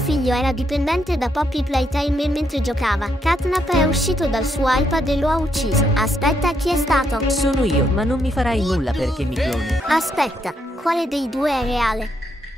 figlio era dipendente da Poppy Playtime e mentre giocava, Catnap è uscito dal suo iPad e lo ha ucciso. Aspetta, chi è stato? Sono io, ma non mi farai nulla perché mi cloni. Aspetta, quale dei due è reale?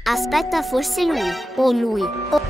Aspetta, forse lui. O lui. O...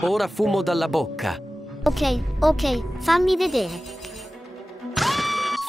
Ora fumo dalla bocca. Ok, ok, fammi vedere.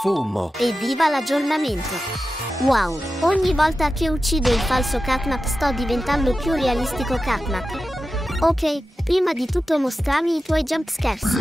Fumo. Evviva l'aggiornamento! Wow, ogni volta che uccido il falso Catnap sto diventando più realistico Catnap. Ok, prima di tutto mostrami i tuoi jumpscares.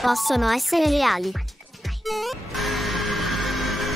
Possono essere reali.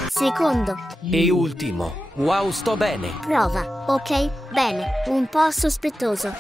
Secondo, E ultimo. Wow, sto bene. prova. Ok, bene, un po' sospettoso.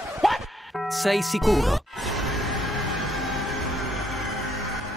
Sei sicuro?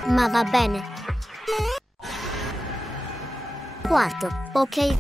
Ma va bene. Quarto, ok.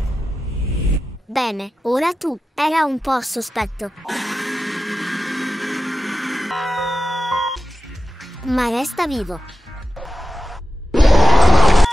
Bene, ora tu. Era un po' sospetto. Ma resta vivo.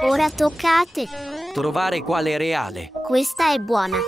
Ora tocca a te. Trovare quale è reale. Questa è buona.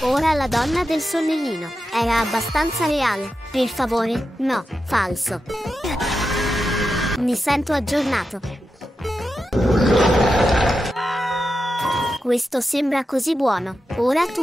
Ora la donna del sonnellino. Era abbastanza reale. Per favore, no, falso. Mi sento aggiornato. Questo sembra così buono. Ora tu.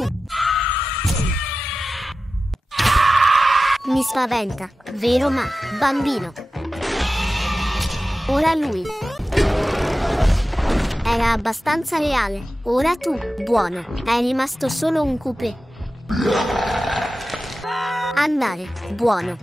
Mi spaventa, vero ma, bambino. Ora lui. Era abbastanza reale. Ora tu, buono. È rimasto solo un coupé. Andare, buono.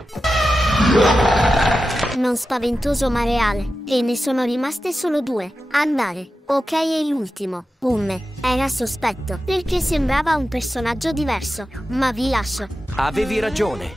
Non spaventoso ma reale. E ne sono rimaste solo due. Andare. Ok e l'ultimo. Umme. Era sospetto. Perché sembrava un personaggio diverso. Ma vi lascio. Avevi ragione.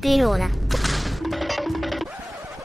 Per ora.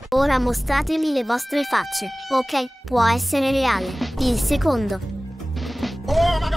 Ora mostratemi le vostre facce. Ok, può essere reale. Il secondo.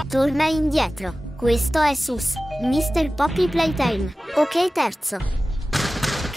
Torna indietro. Questo è Sus. Mr. Poppy Playtime. Ok, terzo.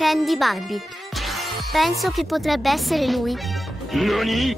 Candy Barbie. Penso che potrebbe essere lui.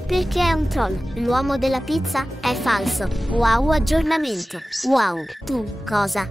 Perché è un troll. L'uomo della pizza è falso. Wow, aggiornamento. Wow, tu cosa?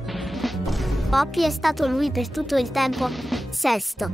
Poppy è stato lui per tutto il tempo. Sesto.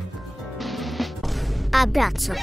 Abbraccio.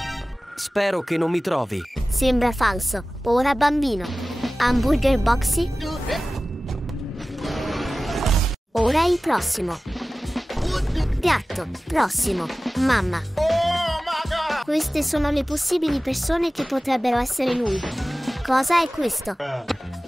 Spero che non mi trovi. Sembra falso. Ora bambino. Hamburger Boxy. Ora il prossimo. Piatto. Prossimo. Mamma. Queste sono le possibili persone che potrebbero essere lui. Cosa è questo?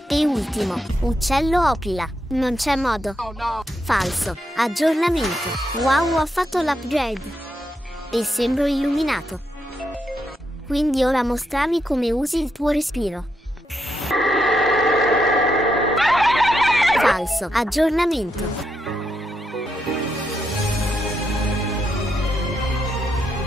E ultimo. Uccello opila. Non c'è modo. Falso. Aggiornamento. Wow, ho fatto l'upgrade. E sembro illuminato. Quindi ora mostrami come usi il tuo respiro. Falso. Aggiornamento.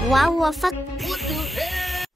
Wow, ho fatto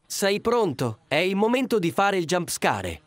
Sei pronto? È il momento di fare il jumpscare.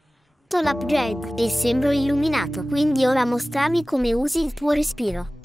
l'upgrade e sembro illuminato. Quindi ora mostrami come usi il tuo respiro.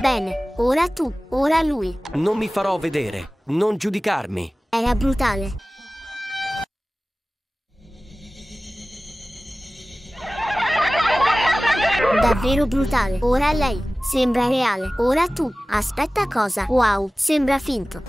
Bene, ora tu, ora lui. Non mi farò vedere. Non giudicarmi. Era brutale. Davvero brutale. Ora lei. Sembra reale. Ora tu. Aspetta cosa. Wow. Sembra finto.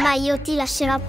Ma io ti lascerò.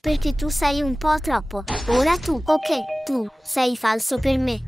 Perché tu sei un po' troppo. Ora tu. Ok, tu. Sei falso per me.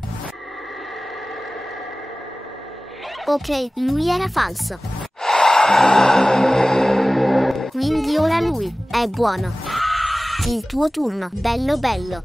Ok, lui era falso. Quindi ora lui è buono. Il tuo turno, bello bello.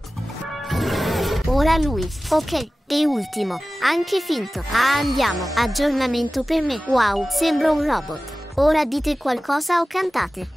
Ora lui, ok, e ultimo, anche finto. Ah, andiamo, aggiornamento per me. Wow, sembro un robot. Ora dite qualcosa o cantate.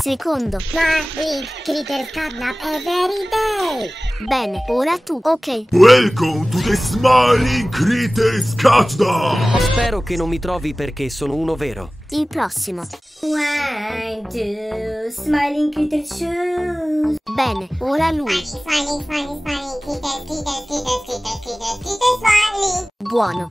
Secondo. My critter catnap every day. Bene, ora tu. Ok. Welcome to the Smiling Critters Countdown! Spero che non mi trovi perché sono uno vero. Il prossimo. One, two, smiling critter shoes. Bene, ora lui. Smiling, smiling, smiling, critter, critter, critter, critter, critter, critter, smiling. Buono.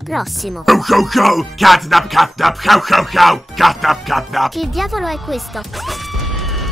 Prossimo. Ho ho ho! Catnap, catnap, ho ho ho! Catnap, catnap! Che diavolo è questo?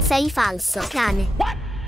Sei falso, cane.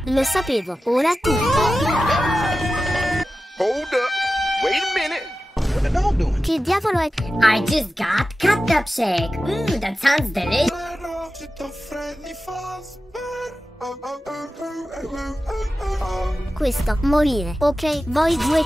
Lo sapevo. Ora tu. Hold up. Wait a minute. What the dog doing? Che diavolo è? I just got catnap shake. Mmm, that sounds delicious. Questo. Morire. Ok, voi due.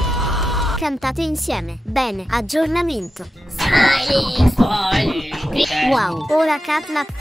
Cantate insieme. Bene, aggiornamento. Wow, ora Catnap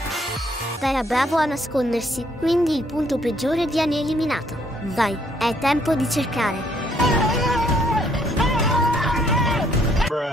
era bravo a nascondersi, quindi il punto peggiore viene eliminato. Vai, è tempo di cercare.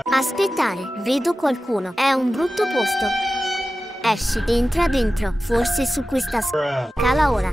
Aspettare, vedo qualcuno. È un brutto posto. Esci, entra dentro, forse su questa scala ora.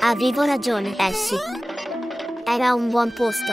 Avevo ragione, esci. Era un buon posto.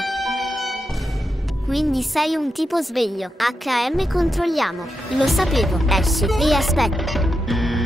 Quindi sei un tipo sveglio. HM controlliamo. Lo sapevo, esci. E aspetta.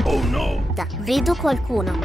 Oh no! Vedo qualcuno.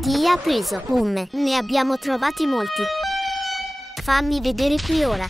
Chi ha preso? Um, ne abbiamo trovati molti. Fammi vedere qui ora.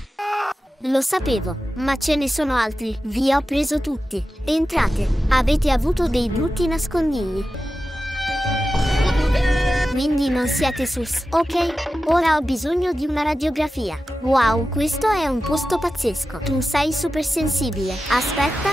Lo sapevo, ma ce ne sono altri. Vi ho preso tutti. Entrate. Avete avuto dei brutti nascondigli. Quindi non siete sus. Ok, ora ho bisogno di una radiografia. Wow, questo è un posto pazzesco. Tu sei super sensibile. Aspetta.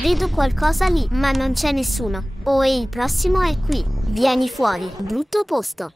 Vedo qualcosa lì, ma non c'è nessuno. Oh, e il prossimo è qui. Vieni fuori. Brutto posto.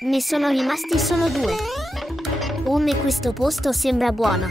Ne sono rimasti solo due. Come questo posto sembra buono.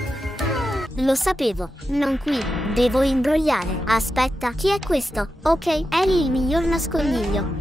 Lo sapevo, non qui. Devo imbrogliare. Aspetta, chi è questo? Ok, eri il miglior nascondiglio.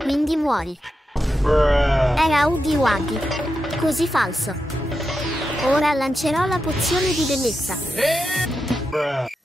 Quindi muori. Era Udi Waggy. Così falso. Ora lancerò la pozione di bellezza.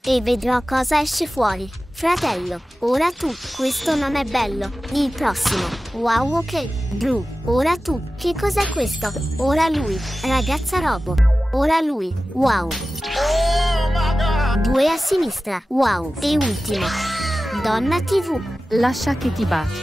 E vedrò cosa esce fuori. Fratello, ora tu. Questo non è bello. Il prossimo. Wow, ok. Blu, ora tu. Che cos'è questo? Ora lui. Ragazza robo. Ora lui. Wow. Due a sinistra. Wow. E ultimo. Donna TV. Lascia che ti baci.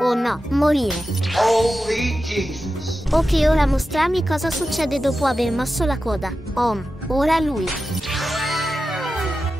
Oh no, morire. Holy Jesus. Ok, ora mostrami cosa succede dopo aver mosso la coda. Om, ora lui.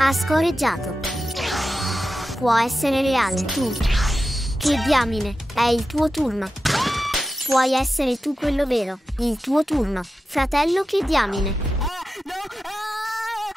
Ha scorreggiato. Può essere reale, tu. Che diamine, è il tuo turno. Puoi essere tu quello vero, il tuo turno. Fratello che diamine.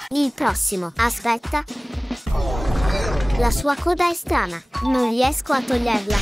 Il prossimo, aspetta. La sua coda è strana, non riesco a toglierla.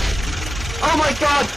Oh my god!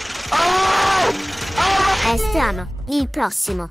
È strano. Il prossimo.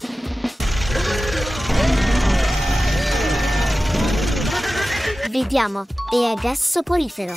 Vediamo. E è gas soporifero.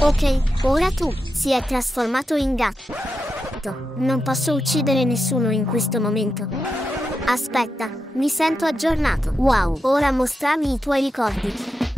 Ok, ora tu. Si è trasformato in gatto. Non posso uccidere nessuno in questo momento. Aspetta, mi sento aggiornato. Wow, ora mostrami i tuoi ricordi.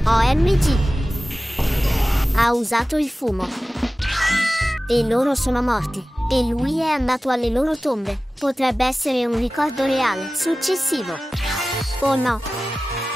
OMG. Ha usato il fumo. E loro sono morti. E lui è andato alle loro tombe. Potrebbe essere un ricordo reale. Successivo. Oh no.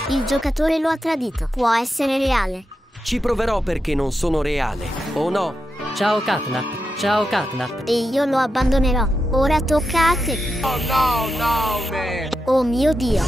Il giocatore lo ha tradito. Può essere reale. Ci proverò perché non sono reale. O no? Ciao Catnap. Ciao Catnap. E io lo abbandonerò. Ora tocca a te. Oh no, no, man. Oh mio Dio.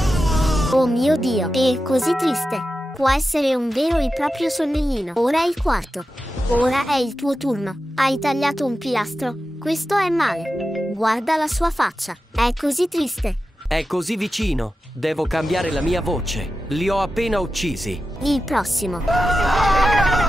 Oh mio Dio. È così triste. Può essere un vero e proprio sonnellino. Ora è il quarto. Ora è il tuo turno. Hai tagliato un pilastro. Questo è male. Guarda la sua faccia. È così triste. È così vicino. Devo cambiare la mia voce. Li ho appena uccisi. Il prossimo.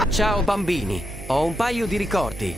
Ciao bambini. Ho un paio di ricordi.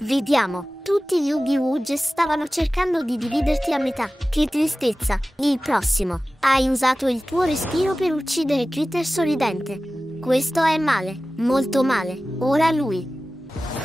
Vediamo. Tutti gli Oogie Wooge stavano cercando di dividerti a metà. Che tristezza. Il prossimo. Hai usato il tuo respiro per uccidere Critter sorridente. Questo è male. Molto male. Ora lui.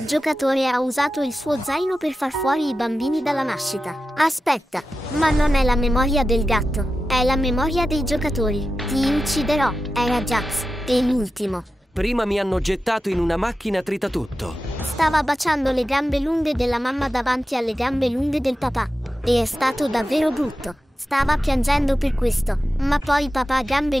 Giocatore ha usato il suo zaino per far fuori i bambini dalla nascita. Aspetta, ma non è la memoria del gatto, è la memoria dei giocatori. Ti ucciderò. Era Jax. E l'ultimo. Prima mi hanno gettato in una macchina tritatutto. Stava baciando le gambe lunghe della mamma davanti alle gambe lunghe del papà. E è stato davvero brutto. Stava piangendo per questo, ma poi papà gambe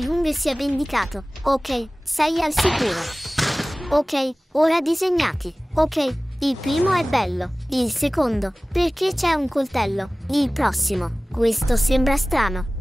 lunghe si è vendicato. Ok, sei al sicuro. Ok, ora disegnati. Ok, il primo è bello. Il secondo, perché c'è un coltello. Il prossimo, questo sembra strano.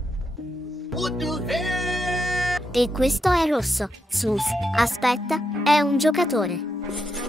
E questo è rosso. Sus, aspetta, è un giocatore.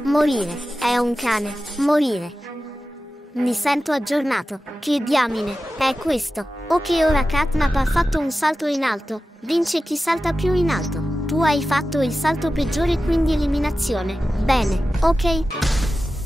Morire, è un cane. Morire. Mi sento aggiornato. Che diamine, è questo. Ok, ora Catnap ha fatto un salto in alto. Vince chi salta più in alto. Tu hai fatto il salto peggiore, quindi eliminazione. Bene, ok.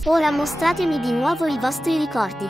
Ora mostratemi di nuovo i vostri ricordi.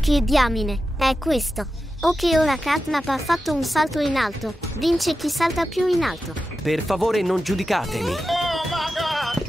Che diamine, è questo. Ok, ora Catnap ha fatto un salto in alto. Vince chi salta più in alto. Per favore non giudicatemi.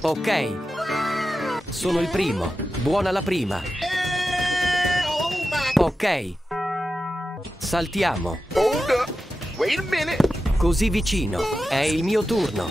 Ok. Sono il primo. Buona la prima. Ok. Saltiamo. Hold up. Wait a minute. Così vicino. È il mio turno.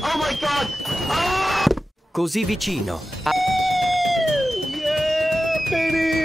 Oh my god! Così vicino. A-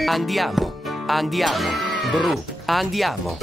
Andiamo. Andiamo. Bru. Andiamo.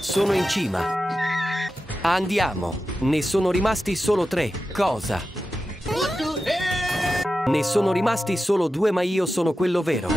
Sono in cima. Andiamo. Ne sono rimasti solo tre. Cosa? Ne sono rimasti solo due ma io sono quello vero.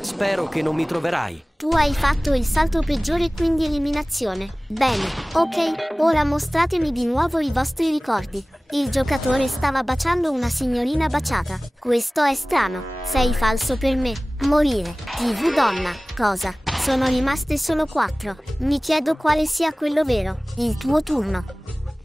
Spero che non mi troverai. Tu hai fatto il salto peggiore quindi eliminazione. Bene, ok, ora mostratemi di nuovo i vostri ricordi. Il giocatore stava baciando una signorina baciata. Questo è strano. Sei falso per me. Morire. TV donna. Cosa? Sono rimaste solo quattro. Mi chiedo quale sia quello vero. Il tuo turno.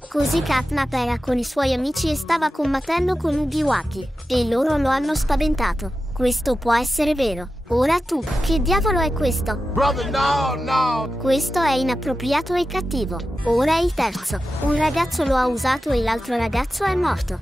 Così Catnap era con i suoi amici e stava combattendo con Ugiwaki. E loro lo hanno spaventato. Questo può essere vero. Ora tu, che diavolo è questo? Brother, no, no. Questo è inappropriato e cattivo. Ora è il terzo. Un ragazzo lo ha usato e l'altro ragazzo è morto.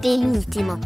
E l'ultimo.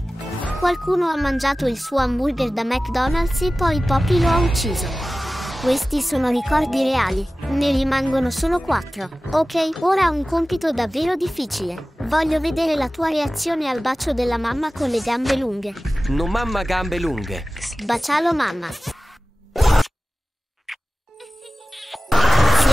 Qualcuno ha mangiato il suo hamburger da McDonald's e poi Poppy lo ha ucciso. Questi sono ricordi reali, ne rimangono solo quattro. Ok, ora un compito davvero difficile. Voglio vedere la tua reazione al bacio della mamma con le gambe lunghe. Non mamma gambe lunghe. Bacialo mamma. Si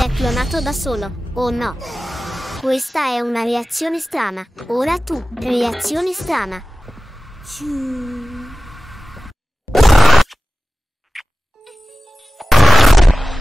è clonato da solo, o no? Questa è una reazione strana. Ora tu, reazione strana.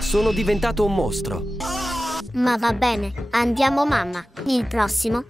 Sono diventato un mostro. Ma va bene, andiamo mamma. Il prossimo?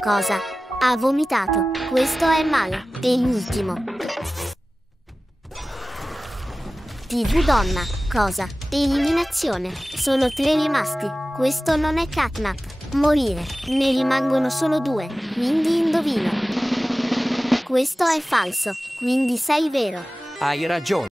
Cosa? Ha vomitato. Questo è male. L'ultimo. TV donna. Cosa? Eliminazione. Solo tre rimasti. Questo non è catnap. Morire. Ne rimangono solo due. Quindi indovino. Questo è falso. Quindi sei vero. Hai ragione.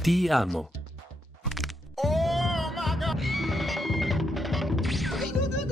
Ti amo.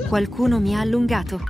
Qualcuno mi ha allungato.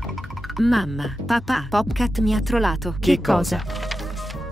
Mamma, papà, Popcat mi ha trollato. Che cosa?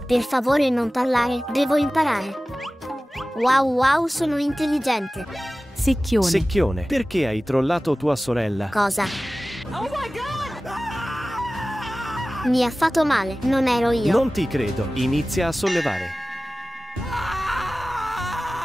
Per favore non parlare, devo imparare. Wow wow, sono intelligente. Secchione. Secchione, perché hai trollato tua sorella? Cosa? Mi ha fatto male, non ero io. Non ti credo. Inizia a sollevare.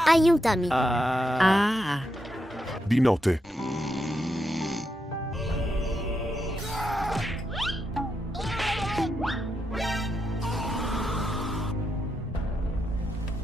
Aiutami. Ah, Ah, Di notte.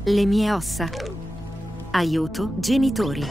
le mie ossa. Aiuto, genitori.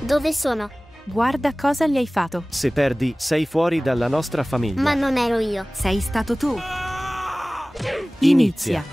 Dove sono? Guarda cosa gli hai fatto. se perdi, sei fuori dalla nostra famiglia. Ma non ero io. Sei stato tu. Inizia.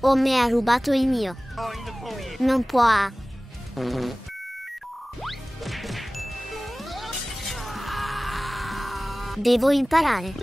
O me ha rubato il mio. Non può. Devo imparare.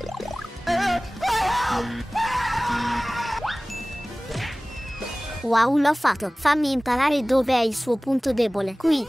Wow, l'ho fatto. Fammi imparare dove è il suo punto debole. Qui.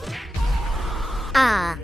Ah.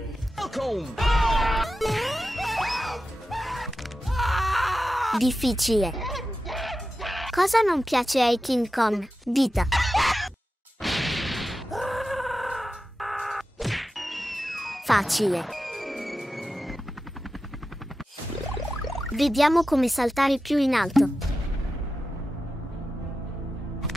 Difficile. Cosa non piace ai King Kong? Vita. Facile. Vediamo come saltare più in alto.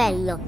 Bello.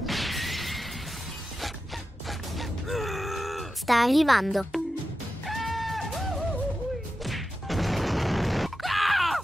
Sta arrivando.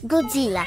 Godzilla.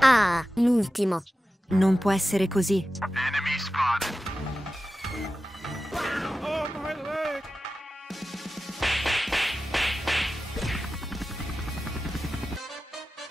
Ah, l'ultimo. Non può essere così.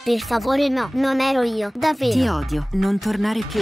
Per favore no, non ero io, davvero. Ti odio. Non tornare più.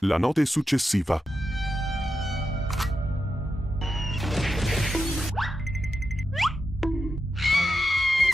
La notte successiva.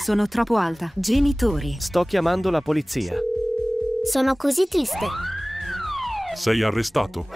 Sono troppo alta. Genitori. Sto chiamando la polizia. Sono così triste. Sei arrestato.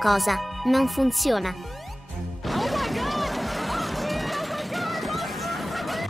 Cosa? Non funziona.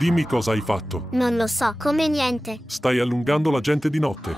Dimmi cosa hai fatto. Non lo so, come niente. Stai allungando la gente di notte.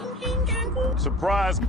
Surprise.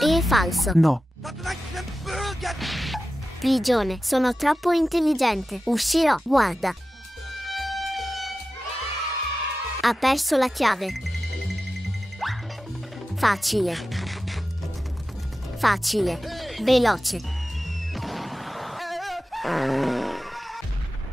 È falso. No. Prigione, sono troppo intelligente. Uscirò, guarda. Ha perso la chiave. Facile. Facile. Veloce.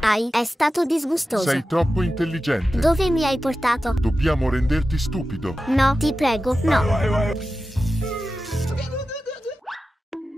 Ai, è stato disgustoso. Sei troppo intelligente. Dove mi hai portato? Dobbiamo renderti stupido. No, ti prego, no.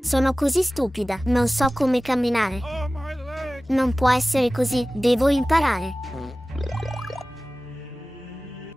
Sono così stupida, non so come camminare. Non può essere così, devo imparare.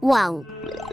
Wow.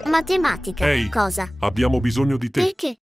Matematica. Ehi. Cosa? Abbiamo bisogno di te. Perché?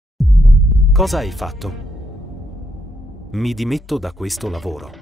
Cosa hai fatto? Mi dimetto da questo lavoro.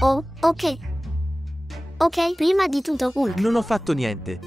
Oh, ok. Ok, prima di tutto Hulk. Non ho fatto niente.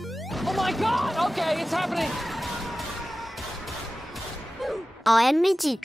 OMG.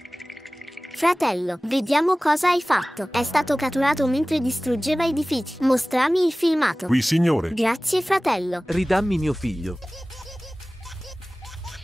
Fratello, vediamo cosa hai fatto. È stato catturato mentre distruggeva edifici. Mostrami il filmato. Qui, signore. Grazie fratello. Ridammi mio figlio.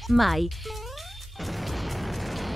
Mai.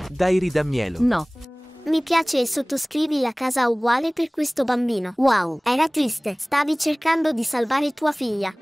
Dai ridammielo. No. Mi piace e sottoscrivi la casa uguale per questo bambino. Wow, era triste. Stavi cercando di salvare tua figlia.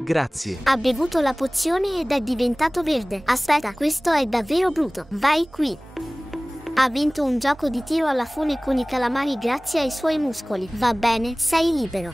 Grazie. Ha bevuto la pozione ed è diventato verde. Aspetta, questo è davvero brutto. Vai qui. Ha vinto un gioco di tiro alla fune con i calamari grazie ai suoi muscoli. Va bene, sei libero.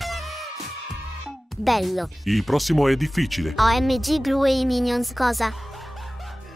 Bello. Il prossimo è difficile. OMG Gru e i Minions cosa?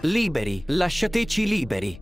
Liberi, lasciateci liberi.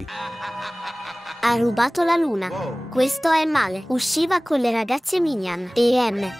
Ha rubato la luna. Questo è male. Usciva con le ragazze Minion. E M.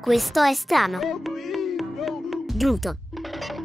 Questo è strano. Brutto.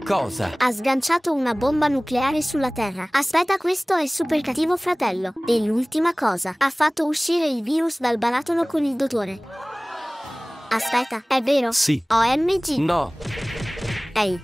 Cosa? Ha sganciato una bomba nucleare sulla Terra. Aspetta, questo è super cattivo fratello. E l'ultima cosa, ha fatto uscire il virus dal barattolo con il dottore. Aspetta, è vero? Sì. OMG. No, Ehi.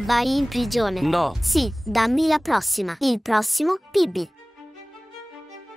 Vai in prigione. no. Sì, dammi la prossima. Il prossimo, PB.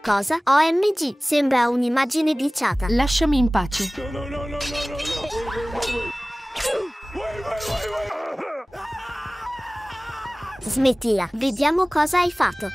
Cosa? OMG, sembra un'immagine glitchata. Lasciami in pace. Smettila, vediamo cosa hai fatto.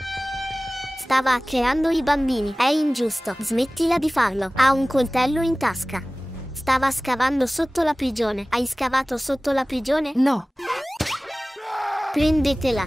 Stava hackerando i bambini. È ingiusto. Smettila di farlo. Ha un coltello in tasca. Stava scavando sotto la prigione. Hai scavato sotto la prigione? No. Prendetela.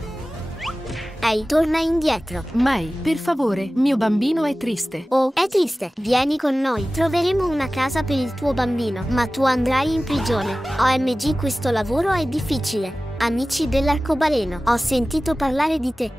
Ehi, torna indietro. Mai. Per favore, mio bambino è triste. Oh, è triste. Vieni con noi. Troveremo una casa per il tuo bambino, ma tu andrai in prigione. OMG, questo lavoro è difficile. Amici dell'arcobaleno, ho sentito parlare di te.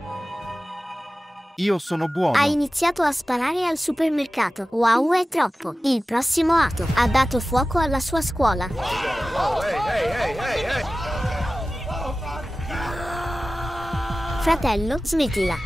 Io sono buono. Ha iniziato a sparare al supermercato. Wow, è troppo. Il prossimo atto ha dato fuoco alla sua scuola. Fratello, smettila.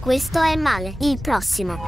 Questo è male. Il prossimo.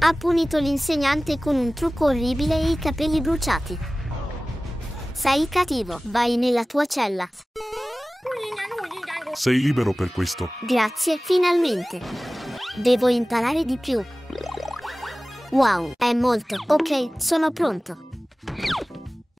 Ha punito l'insegnante con un trucco orribile e i capelli bruciati. Sei cattivo, vai nella tua cella. Sei libero per questo. Grazie, finalmente. Devo imparare di più. Wow, è molto. Ok, sono pronto.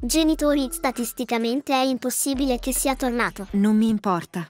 Genitori, statisticamente è impossibile che sia tornato. Non mi importa.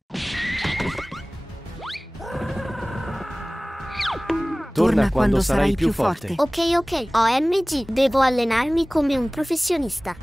Torna quando sarai più forte. Ok, ok. OMG, devo allenarmi come un professionista.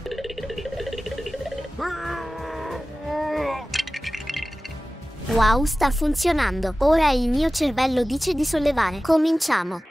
Wow, sta funzionando. Ora il mio cervello dice di sollevare. Cominciamo.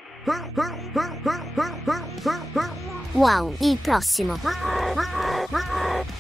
Wow, il prossimo.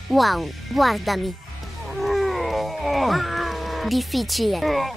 Wow, guardami. Difficile.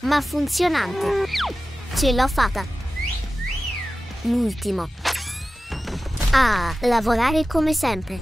Ma funzionante. Ce l'ho fatta. L'ultimo. Ah, lavorare come sempre.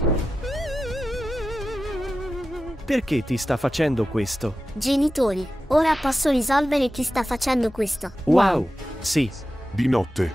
Perché ti sta facendo questo? Genitori, ora posso risolvere chi sta facendo questo. Wow! Sì, Di notte.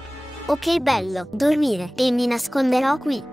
Ok, bello, dormire. E mi nasconderò qui.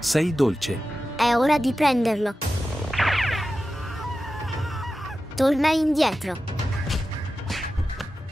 Sei dolce. È ora di prenderlo. Torna indietro.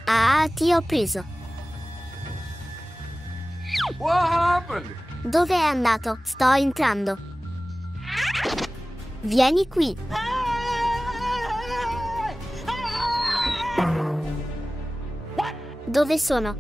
Ah, ti ho preso. Dove è andato? Sto entrando. Vieni qui. Dove sono?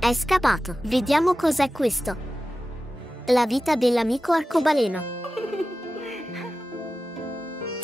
È scappato. Vediamo cos'è questo. La vita dell'amico arcobaleno.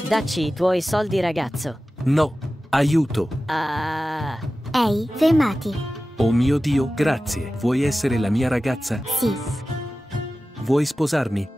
Dacci i tuoi soldi, ragazzo. No, aiuto. Ah. Ehi, fermati. Oh mio Dio, grazie. Vuoi essere la mia ragazza? Sì. Vuoi sposarmi?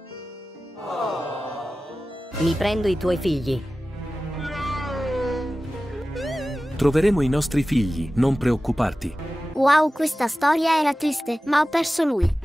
Mi prendo i tuoi figli. Troveremo i nostri figli, non preoccuparti. Wow, questa storia era triste, ma ho perso lui.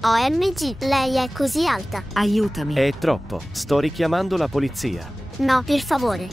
OMG, lei è così alta. Aiutami. è troppo. Sto richiamando la polizia. No, per favore.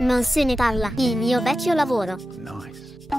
Non se ne parla. Il mio vecchio lavoro.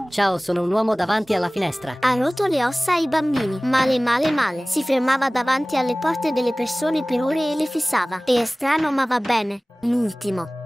Ciao, sono un uomo davanti alla finestra. Ha rotto le ossa ai bambini. Male, male, male. Si fermava davanti alle porte delle persone per ore e le fissava. E è strano, ma va bene. L'ultimo.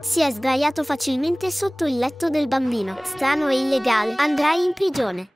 Si è sdraiato facilmente sotto il letto del bambino. Strano e illegale. Andrai in prigione.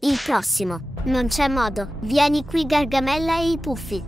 Il prossimo. Non c'è modo. Vieni qui Gargamella e i puffi.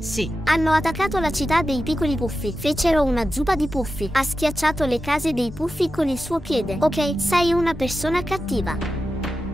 Sì. Hanno attaccato la città dei piccoli puffi. Fecero una zuppa di puffi. Ha schiacciato le case dei puffi con il suo piede. Ok, sei una persona cattiva.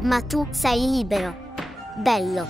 Ma tu sei libero. Bello.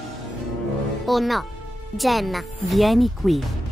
Oh no. Jenna, Vieni qui.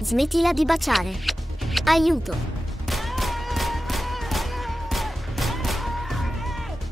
Smettila di baciare. Aiuto.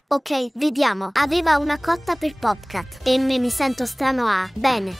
Ok, vediamo. Aveva una cotta per Popcat. E me mi sento strano a... Bene.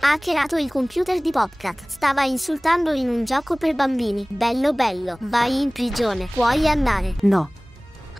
Ha hackerato il computer di Popcat. Stava insultando in un gioco per bambini. Bello bello. Vai in prigione. Puoi andare. No.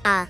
Ah.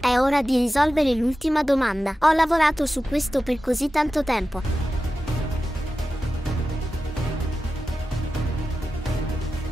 È ora di risolvere l'ultima domanda. Ho lavorato su questo per così tanto tempo.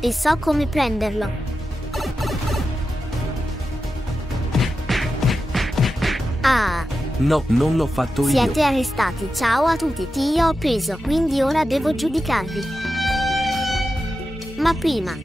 E so come prenderlo. Ah, No, non l'ho fatto io. siete arrestati. Ciao a tutti. Ti ho preso, quindi ora devo giudicarvi. Ma prima,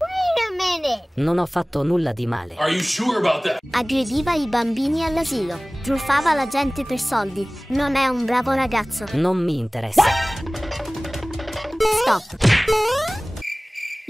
Non ho fatto nulla di male. aggrediva i bambini all'asilo. Truffava la gente per soldi. Non è un bravo ragazzo. Non mi interessa. Stop.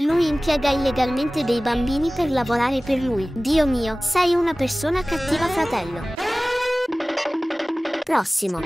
Lui impiega illegalmente dei bambini per lavorare per lui. Dio mio, sei una persona cattiva fratello. Prossimo.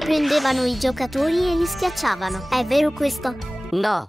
Prendevano i giocatori e li schiacciavano. È vero questo? No.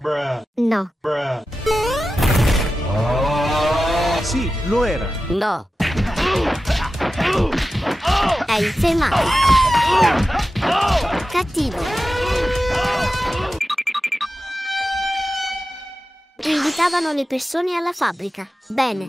No. Sì, lo era. No. Ehi, fermati. Cattivo. Invitavano le persone alla fabbrica. Bene.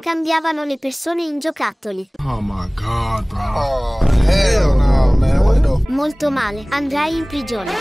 Cambiavano le persone in giocattoli. Oh my god, bro. Oh, hell no, man. What the molto male. Andrai in prigione.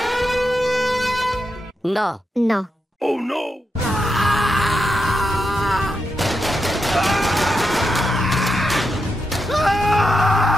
No. No. Oh no!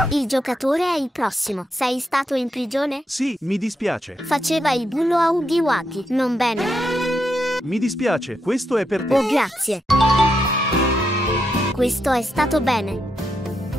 Il giocatore è il prossimo. Sei stato in prigione? Sì, mi dispiace. Faceva il bullo a Wuggy. Non bene. Mi dispiace, questo è per te. Oh, grazie. Questo è stato bene.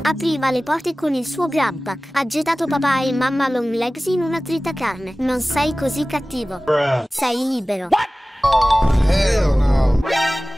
Apriva le porte con il suo grabpack. Ha gettato papà e mamma long legs in una trita carne. Non sei così cattivo. Sei libero.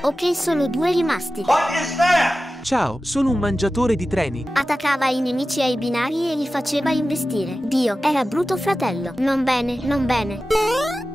Ok, solo due rimasti. Ciao, sono un mangiatore di treni. Attaccava i nemici ai binari e li faceva investire. Dio, era brutto fratello. Non bene, non bene.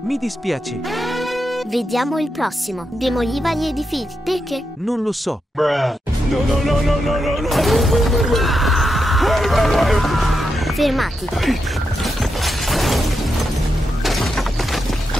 Mi dispiace. Vediamo il prossimo. Demoliva gli edifici. Perché? Non lo so. No, no, no, no, no, no, no! Fermati.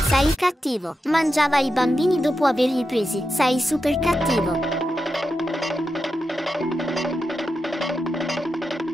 Sei cattivo. Mangiava i bambini dopo averli presi. Sei super cattivo.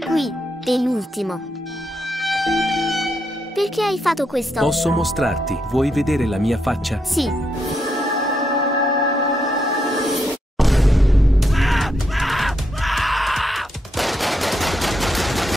Qui, è l'ultimo. Perché hai fatto questo? Posso mostrarti? Vuoi vedere la mia faccia? Sì.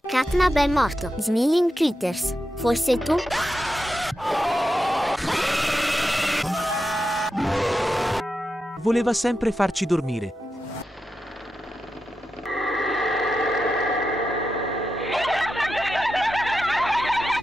Catnab è morto. Smiling Critters. Forse tu? Voleva sempre farci dormire.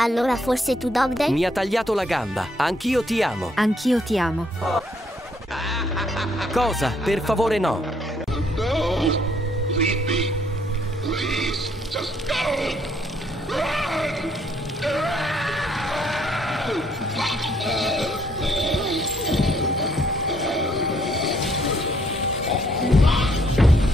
Allora forse tu Dog Day? Mi ha tagliato la gamba. Anch'io ti amo. Anch'io ti amo. Cosa? Per favore no. No! Leave me!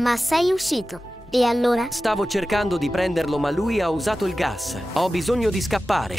Ma sei uscito. E allora? Stavo cercando di prenderlo, ma lui ha usato il gas. Ho bisogno di scappare.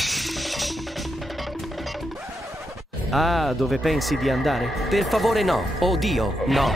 Ah, dove pensi di andare? Per favore no. Oh Dio, no.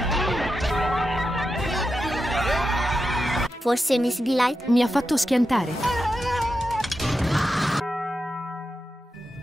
Forse Miss Delight? Mi ha fatto schiantare.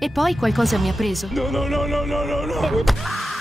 E poi qualcosa mi ha preso. No, no, no, no, no, no, no!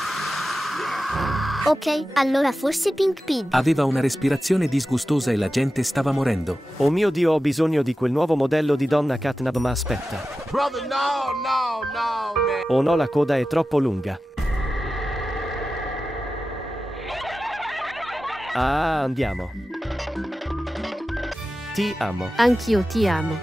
Ok, allora forse Pink Pig. Aveva una respirazione disgustosa e la gente stava morendo. Oh mio Dio, ho bisogno di quel nuovo modello di donna Catnab, ma aspetta. Brother, no, no, no, man. Oh no, la coda è troppo lunga. Ah, andiamo. Ti amo. Anch'io ti amo.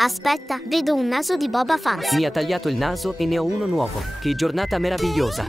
Aspetta, vedo un naso di Boba Fans. Mi ha tagliato il naso e ne ho uno nuovo. Che giornata meravigliosa.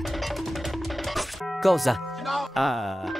Cosa? Ah,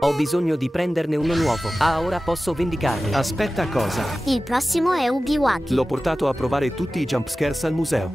Ho bisogno di prenderne uno nuovo. Ah, ora posso vendicarmi. aspetta cosa? Il prossimo è Uggy Wuggy. L'ho portato a provare tutti i jumpscares al museo.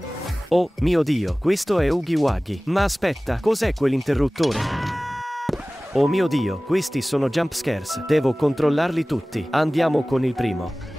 Oh mio Dio, questo è Uggy Wuggy. Ma aspetta, cos'è quell'interruttore? Oh mio Dio, questi sono jump scares. Devo controllarli tutti. Andiamo con il primo.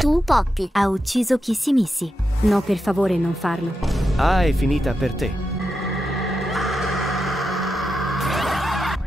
Tu, Poppy. Ha ucciso Kissimissi. No, per favore, non farlo. Ah, è finita per te.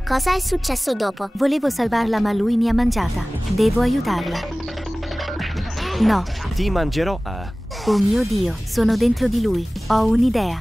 Cosa è successo dopo? Volevo salvarla, ma lui mi ha mangiata. Devo aiutarla. No. Ti mangerò a... Oh mio Dio, sono dentro di lui. Ho un'idea.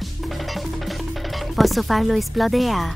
Posso farlo esplodere a...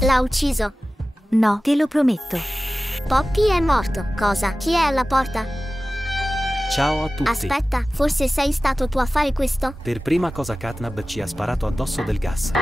L'ha ucciso. No, te lo prometto. Poppy è morto. Cosa? Chi è alla porta? Ciao a tutti. Aspetta, forse sei stato tu a fare questo? Per prima cosa Catnab ci ha sparato addosso del gas.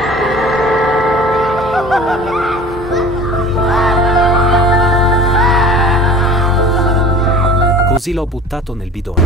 Così l'ho buttato nel bidone.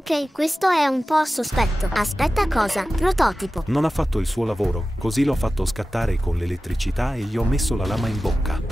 Ok, questo è un po' sospetto. Aspetta cosa? Prototipo. Non ha fatto il suo lavoro, così l'ho fatto scattare con l'elettricità e gli ho messo la lama in bocca.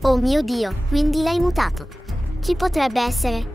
Oh mio Dio, quindi l'hai mutato. Chi potrebbe essere?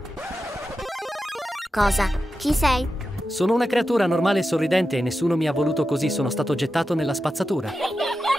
Cosa? Chi sei? Sono una creatura normale e sorridente e nessuno mi ha voluto così, sono stato gettato nella spazzatura.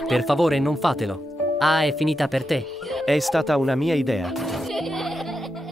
Per favore, non fatelo. Ah, è finita per te. È stata una mia idea.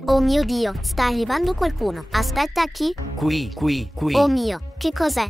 Oh mio Dio, sta arrivando qualcuno. Aspetta chi? Qui, qui, qui. Oh mio, che cos'è?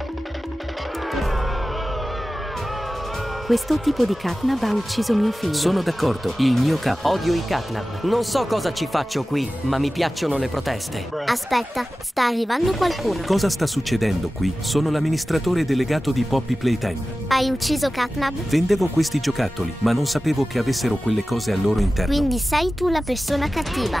Questo tipo di catnap ha ucciso mio figlio. Sono d'accordo, il mio capo. Odio i catnap. Non so cosa ci faccio qui, ma mi piacciono le proteste. Aspetta, sta arrivando qualcuno. Cosa sta succedendo qui? Sono l'amministratore delegato di Poppy Playtime. Hai ucciso Catnab? Vendevo questi giocattoli, ma non sapevo che avessero quelle cose al loro interno. Quindi sei tu la persona cattiva.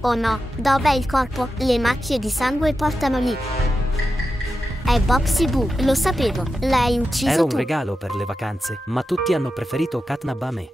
Oh no, dov'è il corpo? Le macchie di sangue portano lì. È Boxy Boo, lo sapevo. L'hai ucciso Era un tu. regalo per le vacanze, ma tutti hanno preferito Catnab a me.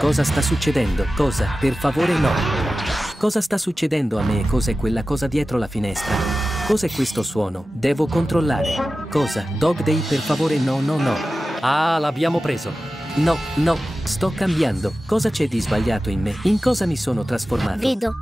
Cosa sta succedendo? Cosa? Per favore no. Cosa sta succedendo a me? Cos'è quella cosa dietro la finestra? Cos'è questo suono? Devo controllare. Cosa? Dog Day per favore no no no. Ah, l'abbiamo preso. No, no, sto cambiando. Cosa c'è di sbagliato in me? In cosa mi sono trasformato? Vedo.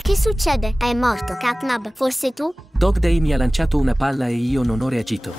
Che succede? È morto Catnab, forse tu? Dog Day mi ha lanciato una palla e io non ho reagito.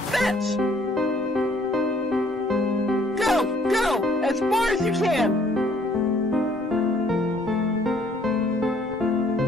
Go, go, as far as you can.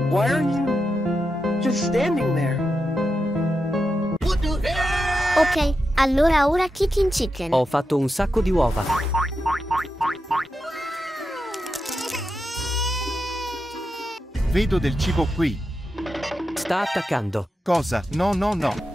Why are you just standing there? What the hell? Ok, allora ora Kicking Chicken. Ho fatto un sacco di uova. Vedo del cibo qui. Sta attaccando. Cosa? No, no, no.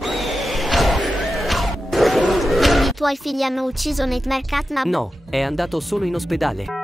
I tuoi figli hanno ucciso Nightmare Catnab? No, è andato solo in ospedale.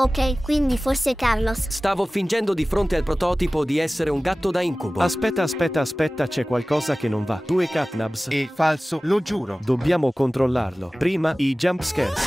Ok, quindi forse Carlos. Stavo fingendo di fronte al prototipo di essere un gatto da incubo. Aspetta, aspetta, aspetta, c'è qualcosa che non va. Due catnabs. È falso, lo giuro. Dobbiamo controllarlo. Prima i jump scares.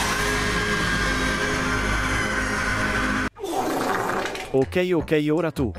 Ok, ok, ora tu.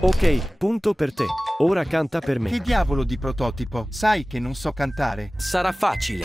Ok, punto per te. Ora canta per Che me. diavolo di prototipo? Sai che non so cantare. Sarà facile.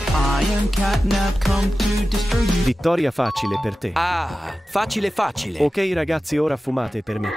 Vittoria facile per te. Ah, facile facile. Ok ragazzi, ora fumate per me.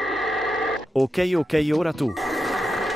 Ok, ok, ora tu.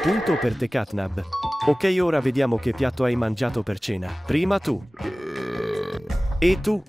Punto per te Catnab. Ok, ora vediamo che piatto hai mangiato per cena. Prima tu. E tu.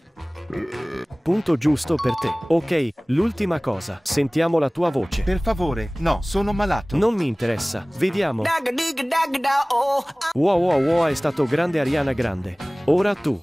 Punto giusto per te. Ok, l'ultima cosa. Sentiamo la tua voce. Per favore, no, sono malato. Non mi interessa. Vediamo. Wow, wow, wow, è stato grande Ariana Grande. Ora tu.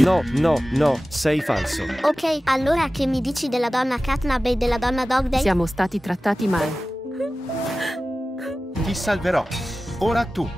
No, no, no, sei falso. Ok, allora che mi dici della donna Catnab e della donna Dog Day? Siamo stati trattati male. Ti salverò. Ora tu.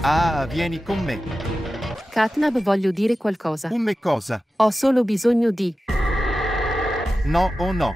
Ah, vieni con me. Catnab voglio dire qualcosa. Un me cosa? Ho solo bisogno di... No o no?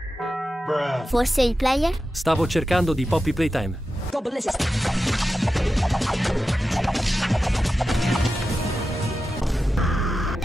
Forse il player? Stavo cercando di Poppy Playtime.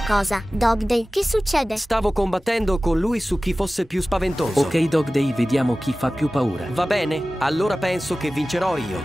Cosa? Dog Day? Che succede? Stavo combattendo con lui su chi fosse più spaventoso. Ok Dog Day, vediamo chi fa più paura. Va bene, allora penso che vincerò io.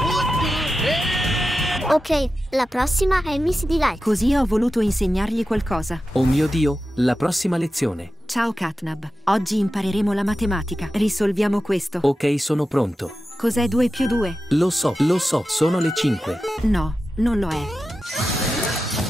What the hell? Ok, la prossima è Miss Delight. Così ho voluto insegnargli qualcosa. Oh mio Dio, la prossima lezione. Ciao Catnab. Oggi impareremo la matematica. Risolviamo questo. Ok, sono pronto. Cos'è 2 più 2? Lo so, lo so, sono le 5. No, non lo è.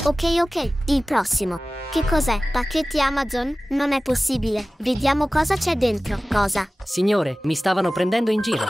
Ok, ok, il prossimo. Che cos'è? Pacchetti Amazon? Non è possibile. Vediamo cosa c'è dentro. Cosa? Signore, mi stavano prendendo in giro.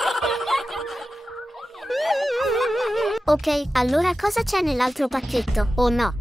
Ok, allora cosa c'è nell'altro pacchetto? Oh no.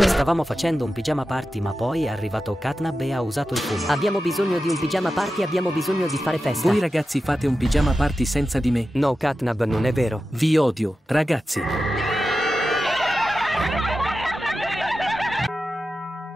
Stavamo facendo un pigiama party, ma poi è arrivato Catnab e ha usato il fumo. Abbiamo bisogno di un pigiama party, abbiamo bisogno di fare festa. Voi ragazzi fate un pigiama party senza di me. No, Catnab, non è vero. Vi odio, ragazzi.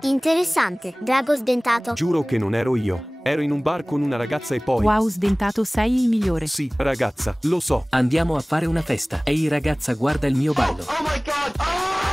Interessante. Drago sdentato. Giuro che non ero io. Ero in un bar con una ragazza e poi... Wow, sdentato, sei il migliore. Sì, ragazza, lo so. Andiamo a fare una festa. Ehi ragazza, guarda il mio ballo.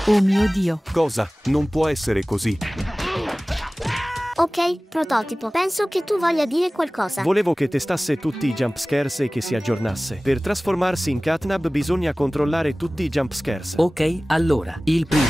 Oh mio Dio. Cosa? Non può essere così. Ok, prototipo. Penso che tu voglia dire qualcosa. Volevo che testasse tutti i jumpscares e che si aggiornasse. Per trasformarsi in Catnab bisogna controllare tutti i jumpscares. Ok, allora, il primo.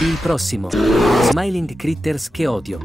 Il prossimo. Smiling Critters che odio.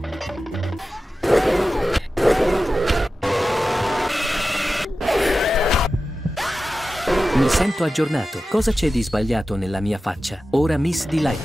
Mi sento aggiornato. Cosa c'è di sbagliato nella mia faccia? Ora Miss Delight.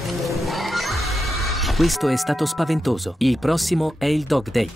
Questo è stato spaventoso. Il prossimo è il Dog Day.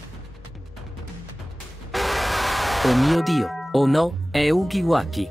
Oh mio Dio. Oh no, è Ugi Waki.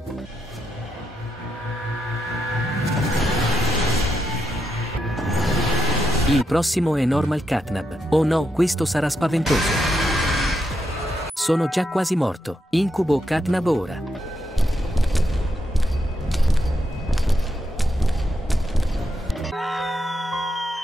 Il prossimo è Normal Catnab. Oh no, questo sarà spaventoso. Sono già quasi morto. Incubo Catnab ora.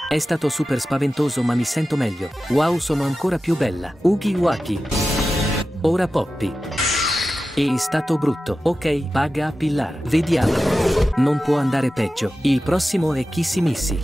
È stato super spaventoso ma mi sento meglio. Wow sono ancora più bella. Ugi Waki. Ora Poppy. È stato brutto. Ok, paga a pillar. Vediamo. Non può andare peggio. Il prossimo è Kissy Missy.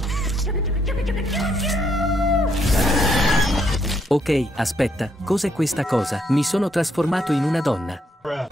Ok, aspetta, cos'è questa cosa? Mi sono trasformato in una donna.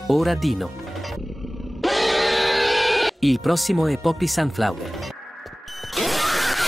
Ora Dino. Il prossimo è Poppy Sunflower.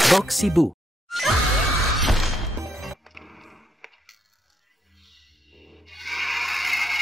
Boxy Boo.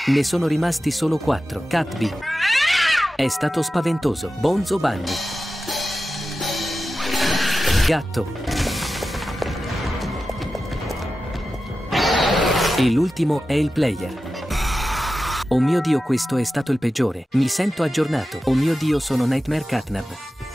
Ne sono rimasti solo quattro. Catby. È stato spaventoso. Bonzo Bunny. Gatto. E l'ultimo è il player. Oh mio dio questo è stato il peggiore. Mi sento aggiornato. Oh mio dio sono Nightmare Catnap.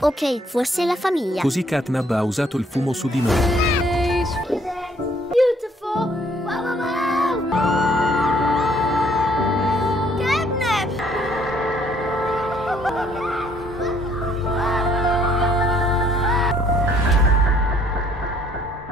Ok, forse la famiglia. Così Catnab ha usato il fumo su di noi.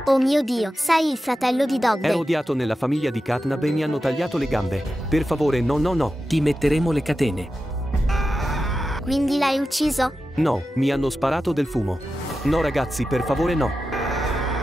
Oh mio Dio, sei il fratello di Dog È odiato nella famiglia di Catnab e mi hanno tagliato le gambe. Per favore, no, no, no. Ti metteremo le catene. Quindi l'hai ucciso? No, mi hanno sparato del fumo. No, ragazzi, per favore, no.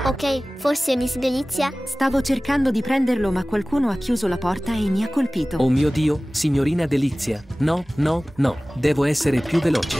Ok, forse Miss Delizia? Stavo cercando di prenderlo ma qualcuno ha chiuso la porta e mi ha colpito. Oh mio dio, signorina Delizia. No, no, no. Devo essere più veloce.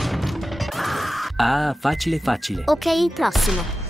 Ah, facile, facile. Ok, il prossimo.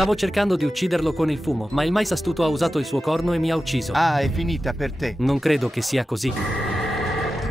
Stavo cercando di ucciderlo con il fumo, ma il mais astuto ha usato il suo corno e mi ha ucciso. Ah, è finita per te. Non credo che sia così.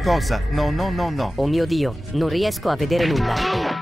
Cosa? No, no, no, no. Oh mio Dio, non riesco a vedere nulla.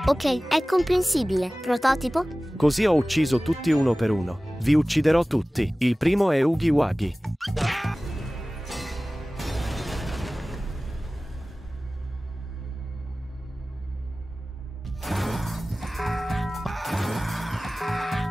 Ok, è comprensibile. Prototipo? Così ho ucciso tutti uno per uno. Vi ucciderò tutti. Il primo è Ugi Wagi.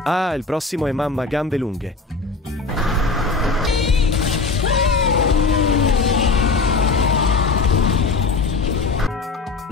Ah, il prossimo è Mamma Gambe Lunghe.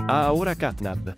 Ah, ora Catnab.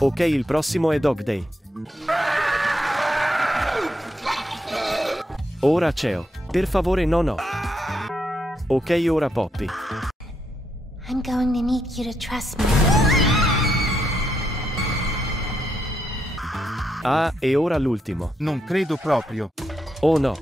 Ok, il prossimo è Dog Day. Ora Ceo. Per favore, no, no. Ok, ora Poppy. I'm going to need you to trust me. Ah, e ora l'ultimo. Non credo proprio. Oh no.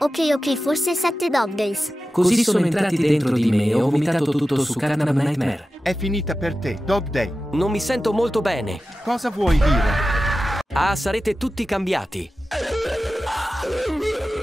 Ok, ok, forse 7 Dog Days. Così sono entrati dentro di me e ho vomitato tutto su Carnam Nightmare. È finita per te, Dog Day. Non mi sento molto bene. Cosa vuoi dire? Ah, sarete tutti cambiati.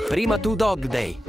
Prima tu Dog Day.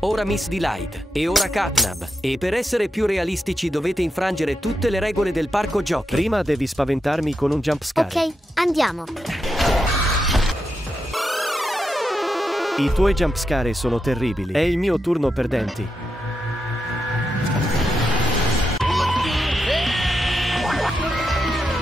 Ora Miss Delight. E ora Catnab. E per essere più realistici dovete infrangere tutte le regole del parco giochi. Prima devi spaventarmi con un jumpscare. Ok, andiamo. I tuoi jumpscare sono terribili. È il mio turno perdenti.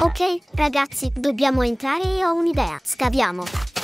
Ok, ragazzi, dobbiamo entrare e ho un'idea. Scaviamo.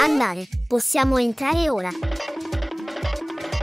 Andare, possiamo entrare ora.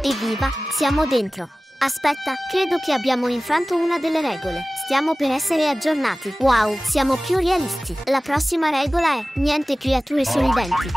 Evviva, siamo dentro. Aspetta, credo che abbiamo infranto una delle regole. Stiamo per essere aggiornati. Wow, siamo più realisti. La prossima regola è niente creature sorridenti.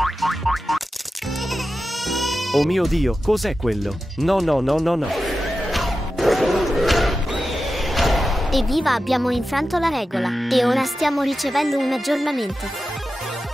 Oh mio Dio, cos'è quello? No, no, no, no, no. Evviva, abbiamo infranto la regola. E ora stiamo ricevendo un aggiornamento.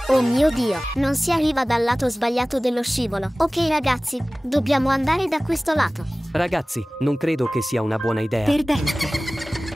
Oh mio Dio, non si arriva dal lato sbagliato dello scivolo. Ok ragazzi, dobbiamo andare da questo lato. Ragazzi, non credo che sia una buona idea. Perdente.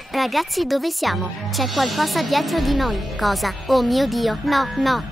Ragazzi, dove siamo? C'è qualcosa dietro di noi. Cosa? Oh mio Dio, no, no.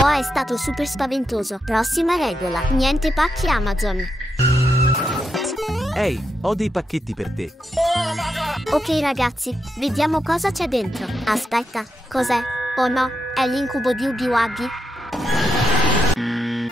Wow, è stato super spaventoso. Prossima regola. Niente pacchi Amazon. Ehi, ho dei pacchetti per te. Ok ragazzi, vediamo cosa c'è dentro. Aspetta, cos'è? Oh no, è l'incubo di Ugi Waggy?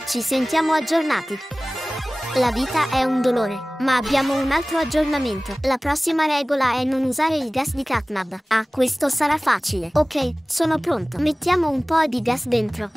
Ci sentiamo aggiornati. La vita è un dolore, ma abbiamo un altro aggiornamento. La prossima regola è non usare il gas di Catnab. Ah, questo sarà facile. Ok, sono pronto. Mettiamo un po' di gas dentro.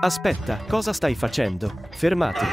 Aspetta, cosa stai facendo? Fermati.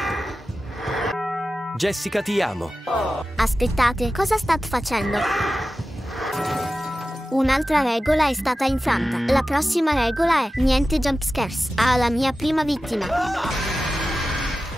Jessica ti amo. Aspettate, cosa state facendo? Un'altra regola è stata infranta. La prossima regola è niente jump scares. Ah, la mia prima vittima.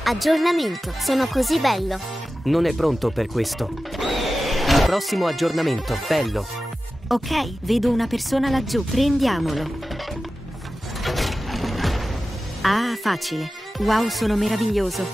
Aggiornamento. Sono così bello. Non è pronto per questo. Il prossimo aggiornamento, bello. Ok, vedo una persona laggiù. Prendiamolo. Ah, facile. Wow, sono meraviglioso.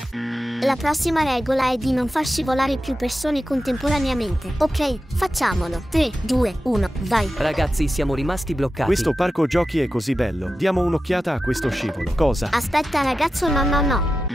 La prossima regola è di non far scivolare più persone contemporaneamente. Ok, facciamolo. 3, 2, 1, vai. Ragazzi, siamo rimasti bloccati. Questo parco giochi è così bello. Diamo un'occhiata a questo scivolo. Cosa? Aspetta ragazzo, no, no, no.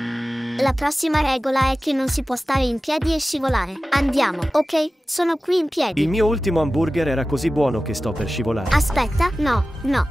La prossima regola è che non si può stare in piedi e scivolare. Andiamo, ok? Sono qui in piedi. Il mio ultimo hamburger era così buono che sto per scivolare. Aspetta, no, no.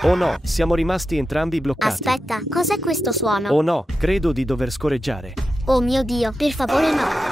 Oh no, siamo rimasti entrambi bloccati. Aspetta, cos'è questo suono? Oh no, credo di dover scorreggiare. Oh mio Dio, per favore no.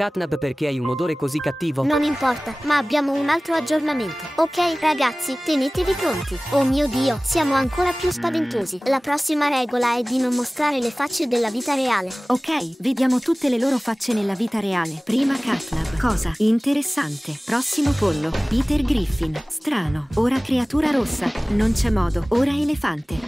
Catnab perché hai un odore così cattivo? Non importa, ma abbiamo un altro aggiornamento. Ok, ragazzi, tenetevi pronti. Oh mio Dio, siamo ancora più spaventosi. La prossima regola è di non mostrare le facce della vita reale. Ok, vediamo tutte le loro facce nella vita reale. Prima Catnab. Cosa? Interessante. Prossimo pollo. Peter Griffin. Strano. Ora creatura rossa. Non c'è modo. Ora elefante.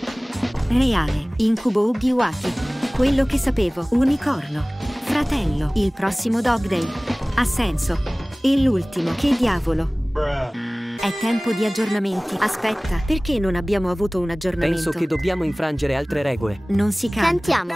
Reale. Incubo Ugiwaki. Quello che sapevo. Unicorno. Fratello, il prossimo Dog Day. Ha senso. E l'ultimo, che diavolo. È tempo di aggiornamenti. Aspetta, perché non abbiamo avuto un aggiornamento? Penso che dobbiamo infrangere altre regole. Non si canta. Cantiamo.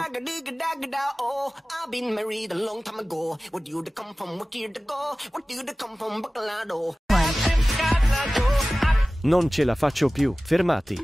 Non ce la faccio più. Fermati.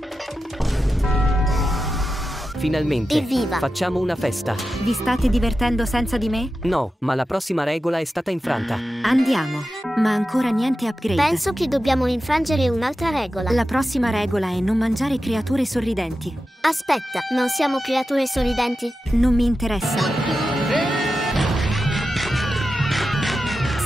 Finalmente. Evviva. Facciamo una festa. Vi state divertendo senza di me? No, ma la prossima regola è stata infranta. Andiamo. Ma ancora niente upgrade. Penso che dobbiamo infrangere un'altra regola. La prossima regola è non mangiare creature sorridenti. Aspetta, non siamo creature sorridenti? Non mi interessa.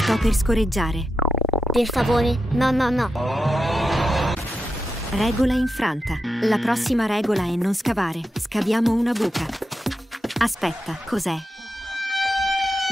Sto per scorreggiare. Per favore, no, no, no. Regola infranta. La prossima regola è non scavare. Scaviamo una buca. Aspetta, cos'è?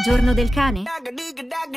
Giorno del cane?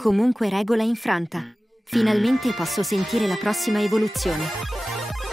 Comunque regola infranta. Finalmente posso sentire la prossima evoluzione.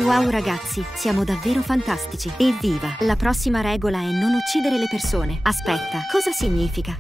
Wow ragazzi, siamo davvero fantastici. Evviva! La prossima regola è non uccidere le persone. Aspetta, cosa significa?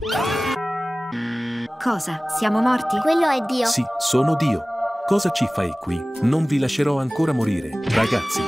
Cosa? Siamo morti? Quello è Dio. Sì, sono Dio. Cosa ci fai qui? Non vi lascerò ancora morire, ragazzi.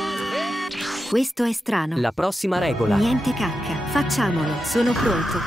Questo è strano. La prossima regola. Niente cacca. Facciamolo. Sono pronto.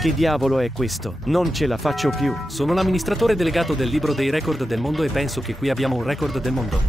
Che diavolo è questo? Non ce la faccio più. Sono l'amministratore delegato del libro dei record del mondo e penso che qui abbiamo un record del mondo.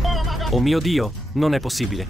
Oh mio Dio, non è possibile.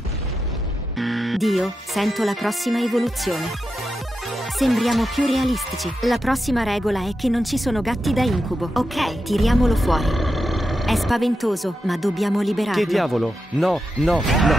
Dio, sento la prossima evoluzione. Sembriamo più realistici. La prossima regola è che non ci sono gatti da incubo. Ok, tiriamolo fuori. È spaventoso, ma dobbiamo liberarlo. Che diavolo? No, no, no.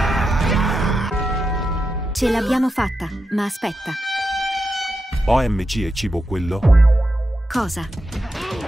Ce l'abbiamo fatta, ma aspetta. OMG è cibo quello? Cosa?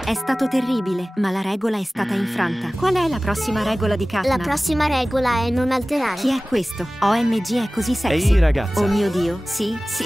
È stato terribile, ma la regola è stata infranta. Qual è la prossima regola di Catnap? La prossima regola è non alterare. Chi è questo? OMG è così sexy. Ehi ragazza. Oh mio dio, sì, sì.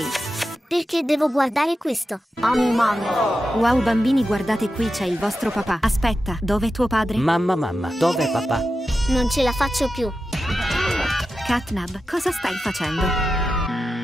Perché devo guardare questo? Wow bambini guardate qui c'è il vostro papà. Aspetta, dov'è tuo padre? Mamma mamma, dov'è papà? Non ce la faccio più. Catnab, cosa stai facendo?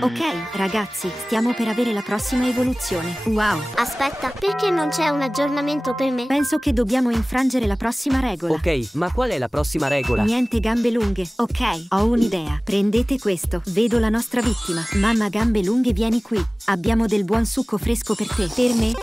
Ok, ragazzi, stiamo per avere la prossima evoluzione. Wow. Aspetta, perché non c'è un aggiornamento per me? Penso che dobbiamo infrangere la prossima regola. Ok, ma qual è la prossima regola? Niente gambe lunghe. Ok, ho un'idea. Prendete questo. Vedo la nostra vittima. Mamma gambe lunghe, vieni qui. Abbiamo del buon succo fresco per te. Per me?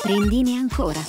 Prendine ancora.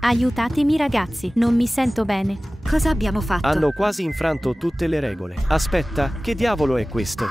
Aiutatemi ragazzi, non mi sento bene. Cosa abbiamo fatto? Hanno quasi infranto tutte le regole. Aspetta, che diavolo è questo?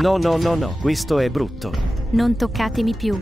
No, no, no, no, questo è brutto. Non toccatemi più.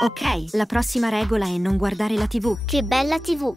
Ok, la prossima regola è non guardare la TV. Che bella TV.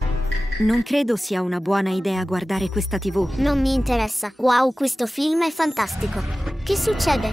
Non credo sia una buona idea guardare questa TV. Non mi interessa. Wow, questo film è fantastico. Che succede?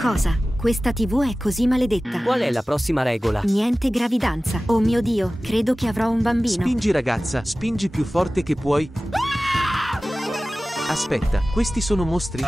Cosa? Questa TV è così maledetta. Qual è la prossima regola? Niente gravidanza. Oh mio Dio, credo che avrò un bambino. Spingi ragazza, spingi più forte che puoi. Aspetta, questi sono mostri?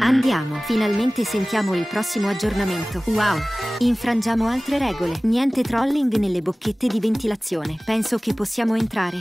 Andiamo, finalmente sentiamo il prossimo aggiornamento. Wow! Infrangiamo altre regole. Niente trolling nelle bocchette di ventilazione. Penso che possiamo entrare.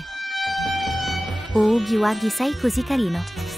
Oh, Ghiwaghi, sei così carino.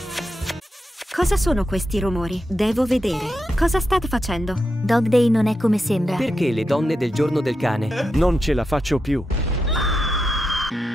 Cosa sono questi rumori? Devo vedere. Cosa state facendo? Dog Day non è come sembra. Perché le donne del giorno del cane? Non ce la faccio più.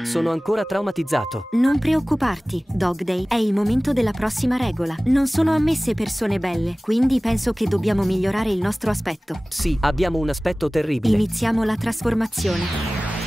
Sono ancora traumatizzato. Non preoccuparti, Dog Day. È il momento della prossima regola. Non sono ammesse persone belle, quindi penso che dobbiamo migliorare il nostro aspetto. Sì, abbiamo un aspetto terribile. Iniziamo la trasformazione.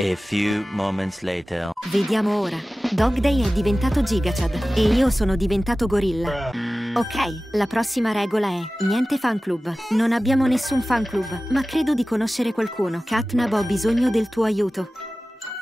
A few moments later. Vediamo ora. Dog Day è diventato Gigachad e io sono diventato gorilla. Ok, la prossima regola è niente fan club. Non abbiamo nessun fan club, ma credo di conoscere qualcuno. Catnab ho bisogno del tuo aiuto.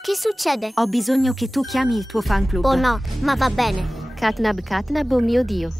Che succede? Ho bisogno che tu chiami il tuo fan club. Oh no, ma va bene. Catnab, Catnab, oh mio dio.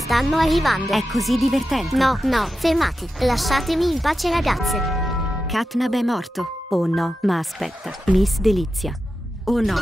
Stanno arrivando. È così divertente. No, no, fermati. Lasciatemi in pace ragazze. Catnab è morto. Oh no, ma aspetta. Miss Delizia. Oh no.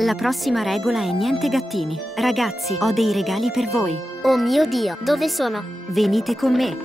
La prossima regola è niente gattini. Ragazzi, ho dei regali per voi. Oh mio Dio, dove sono? Venite con me.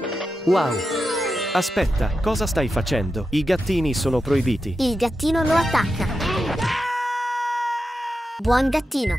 Wow. Aspetta, cosa stai facendo? I gattini sono proibiti. Il gattino lo attacca. Buon gattino.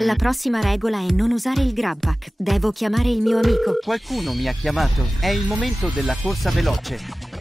La prossima regola è non usare il grab pack. Devo chiamare il mio amico. Qualcuno mi ha chiamato. È il momento della corsa veloce.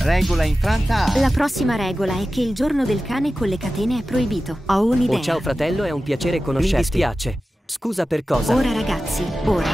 Regola infranta A. La prossima regola è che il giorno del cane con le catene è proibito. Ho un'idea. Oh ciao fratello, è un piacere conoscerti. Mi dispiace. Scusa per cosa? Ora ragazzi, ora.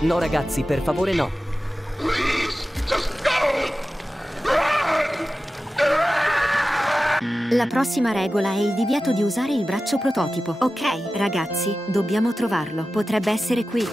No ragazzi, per favore no. La prossima regola è il divieto di usare il braccio prototipo. Ok, ragazzi, dobbiamo trovarlo. Potrebbe essere qui.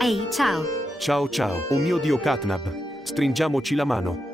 Ehi, ciao. Ciao ciao, oh mio dio Catnab. Stringiamoci la mano.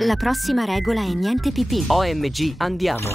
La prossima regola è niente pipì. OMG, andiamo.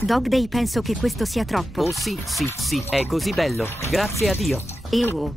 Dog Day penso che questo sia troppo. Oh sì, sì, sì, è così bello. Grazie a Dio. E oh.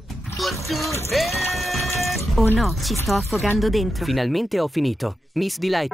Oh no, ci sto affogando dentro. Finalmente ho finito. Miss Delight.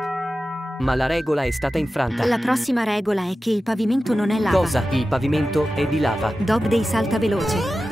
Ma la regola è stata infranta. La prossima regola è che il pavimento non è lava. Cosa? Il pavimento è di lava. Dog Day salta veloce.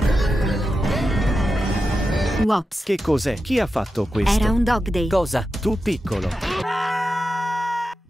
Wops. Che cos'è? Chi ha fatto questo? Era un dog day. Cosa? Tu piccolo.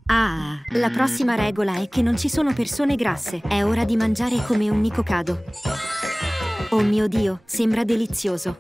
Ah, la prossima regola è che non ci sono persone grasse. È ora di mangiare come un nicocado. Oh mio Dio, sembra delizioso.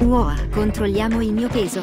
Wow, controlliamo il mio peso.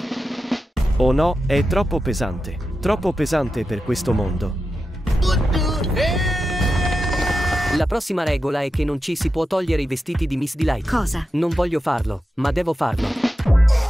Oh no, è troppo pesante. Troppo pesante per questo mondo. La prossima regola è che non ci si può togliere i vestiti di Miss Delight. Cosa? Non voglio farlo, ma devo farlo.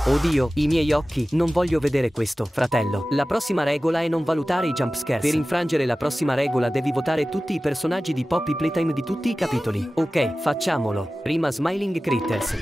Oddio, i miei occhi, non voglio vedere questo, fratello. La prossima regola è non valutare i jump scares. Per infrangere la prossima regola devi votare tutti i personaggi di Poppy Playtime di tutti i capitoli. Ok, facciamolo. Prima Smiling Critters.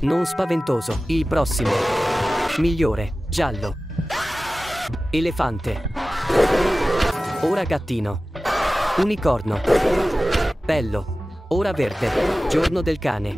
Non spaventoso. Il prossimo. Migliore. Giallo. Elefante. Ora gattino. Unicorno. Bello. Ora verde. Giorno del cane.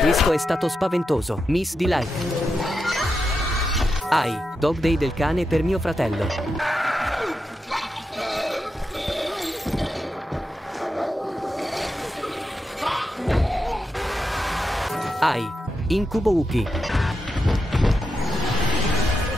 Questo è stato spaventoso. Miss Delight. Ai, Dog Day del cane per mio fratello. Ai, Incubo Uki.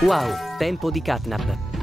Wow, tempo di catnap.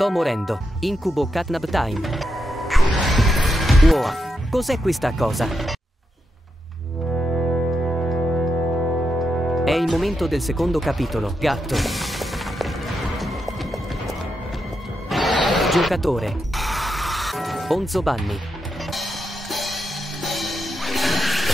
Sto morendo. Incubo catnap time. Wow, cos'è questa cosa? È il momento del secondo capitolo. Gatto. Giocatore. Onzo Bunny.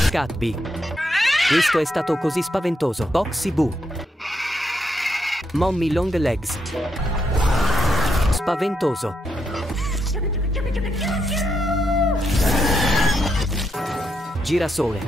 Catby. Questo è stato così spaventoso. Boxy Boo. Mommy Long Legs. Spaventoso. Girasole.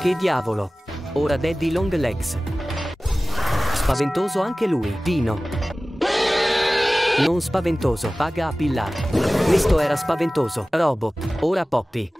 Che diavolo. Ora Daddy Long Legs. Spaventoso anche lui. Dino. Non spaventoso. Paga a pillare. Questo era spaventoso. Robot. Ora Poppy.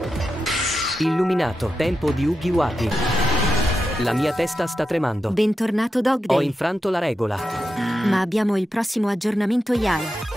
Illuminato. Tempo di Ugi Wagi. La mia testa sta tremando. Bentornato Dog Day. Ho infranto la regola. Ma abbiamo il prossimo aggiornamento IAE.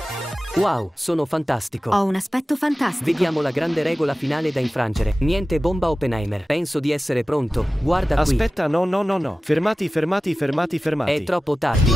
Wow, sono fantastico. Ho un aspetto fantastico. Vediamo la grande regola finale da infrangere. Niente bomba Oppenheimer. Penso di essere pronto. Guarda qui. Aspetta, no, no, no, no. Fermati, fermati, fermati, fermati. È troppo tardi.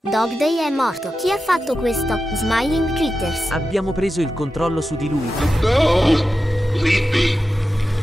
Dog Day è morto. Chi ha fatto questo? Smiling Critters. Abbiamo preso il controllo su di lui. No! Leave me!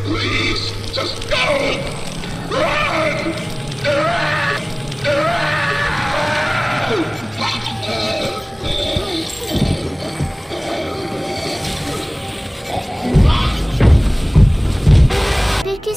Please! Just go! Run! Perché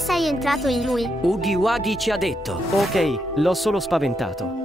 sei entrato in lui? Ugi Wagi ci ha detto. Ok, l'ho solo spaventato.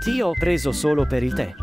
Ti ho preso solo per il tè.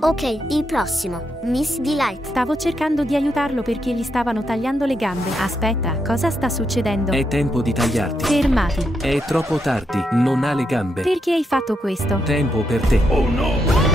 Ok, il prossimo. Miss Delight. Stavo cercando di aiutarlo perché gli stavano tagliando le gambe. Aspetta, cosa sta succedendo? È tempo di tagliarti. Fermati. È troppo tardi, non ha le gambe. Perché hai fatto questo? Tempo per te. Oh no!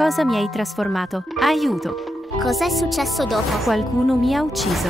Cosa mi hai trasformato? Aiuto! Cos'è successo dopo? Qualcuno mi ha ucciso.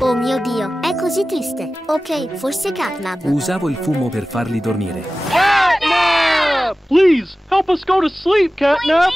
Oh mio Dio, è così triste. Ok, forse Catnab. Usavo il fumo per farli dormire. Catnap! Please, help us go to sleep, Catnap!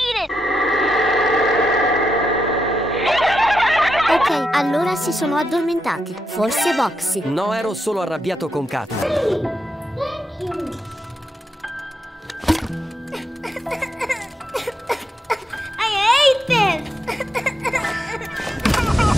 Ok, allora si sono addormentati. Forse Boxy. No, ero solo arrabbiato con this!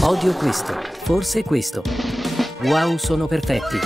Odio questo. Forse questo. Wow, sono perfetti.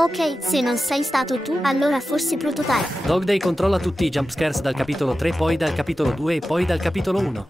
Ok, se non sei stato tu, allora forse Prototype. Dog Day controlla tutti i jump scares dal capitolo 3, poi dal capitolo 2 e poi dal capitolo 1.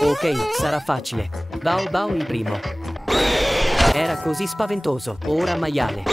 Ok, sarà facile. Bao Bao il primo. Era così spaventoso. Ora maiale.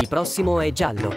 Il prossimo è giallo.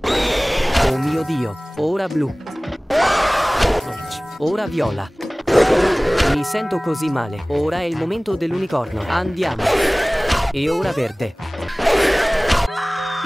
Oh mio Dio. Ora blu. Ora viola. Mi sento così male. Ora è il momento dell'unicorno. Andiamo. E ora verde.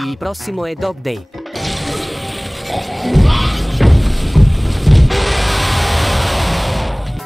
Il prossimo è Dog Day.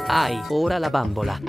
Ai, ora la bambola.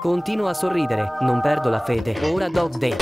Continuo a sorridere, non perdo la fede. Ora Dog Day.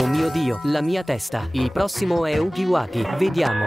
Oh mio Dio, la mia testa. Il prossimo è Ugiwaki. Vediamo.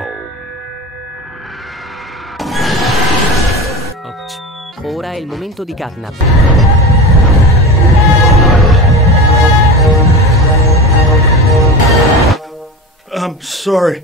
Ora è il momento di Catnap. I'm sorry.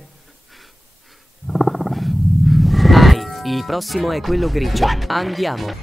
Ai, il prossimo è quello grigio. Andiamo.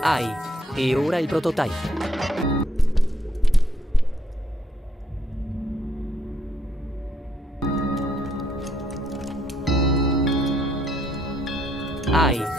Ai. E ora il prototype.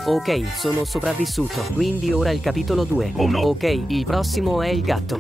Ok, sono sopravvissuto. Quindi ora il capitolo 2. Oh no. Ok, il prossimo è il gatto.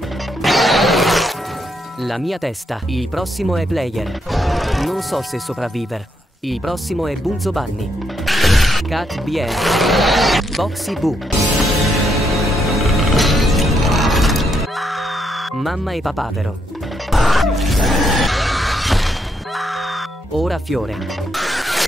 La mia testa. Il prossimo è player. Non so se sopravvivere. Il prossimo è Bunzo Bunny. Cat BR. Boxy Boo. Mamma e papavero. Ora fiore.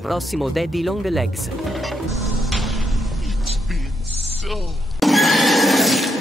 Prossimo Daddy Long Legs.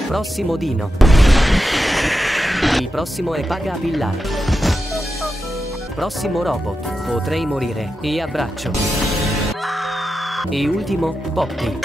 Prossimo Dino. Il prossimo è Paga a Pillar. Prossimo robot. Potrei morire. E abbraccio. E ultimo, Poppy.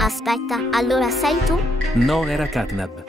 Aspetta, allora sei tu? No, era Catnab.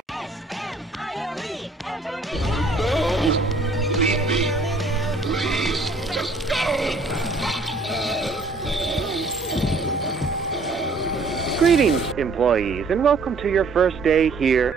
Greetings, employees, and welcome to your first day here.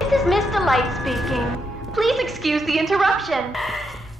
This is Miss Delight speaking. Please excuse the interruption.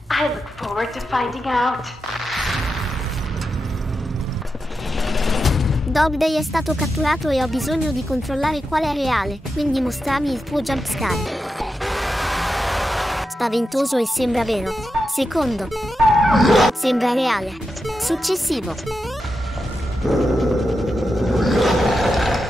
I look forward to finding out. Dog Day è stato catturato e ho bisogno di controllare quale è reale, quindi mostrami il tuo jumpscare. Spaventoso e sembra vero. Secondo. Sembra reale. Successivo.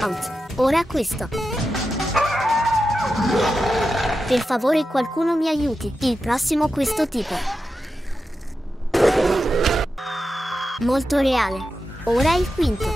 Out. Ora questo. Per favore qualcuno mi aiuti. Il prossimo questo tipo. Molto reale. Ora il quinto.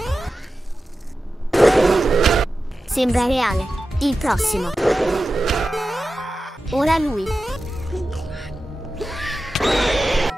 Sembra reale. Il prossimo. Ora lui.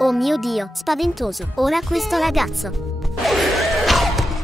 Oh mio dio, spaventoso. Ora questo ragazzo.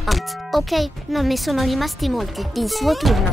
Out. Ok, non ne sono rimasti molti. Il suo turno.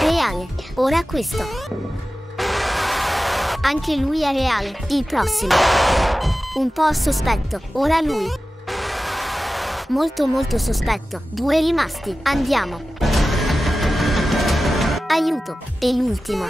Reale. Ora questo. Anche lui è reale. Il prossimo. Un po' sospetto. Ora lui. Molto molto sospetto. Due rimasti. Andiamo. Aiuto. E l'ultimo.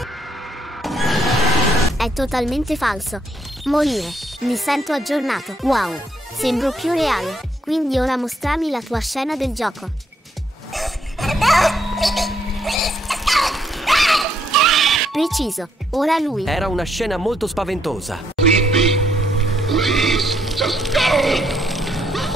È totalmente falso. Morire. Mi sento aggiornato. Wow. Sembro più reale. Quindi ora mostrami la tua scena del gioco. Preciso. Ora lui. Era una scena molto spaventosa.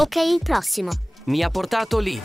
Ok, il prossimo. Mi ha portato lì.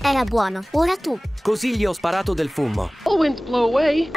Era buono. Ora tu. Così gli ho sparato del fumo. Away.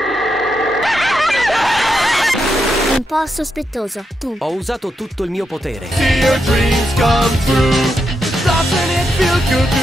Un po' sospettoso. Tu. Ho usato tutto il mio potere. See your dreams come true. Doesn't it feel good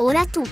Ora tu.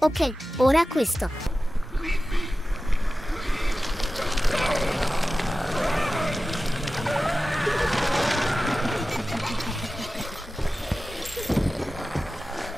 Ok, ora questo.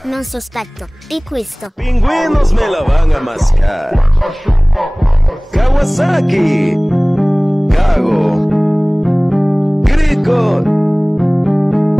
Non sospetto. E questo. Pingüinos me la van a mascar. Kawasaki. Kago. Grico.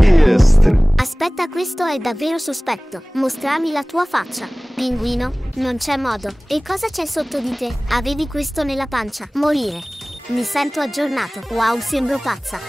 Y este. Aspetta, questo è davvero sospetto. Mostrami la tua faccia. Pinguino, non c'è modo. E cosa c'è sotto di te? Avevi questo nella pancia. Morire. Mi sento aggiornato. Wow, sembro pazza.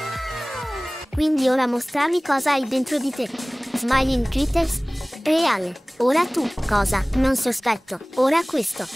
Quindi ora mostrami cosa hai dentro di te. Smiling Critters? Reale. Ora tu. Cosa? Non sospetto. Ora questo.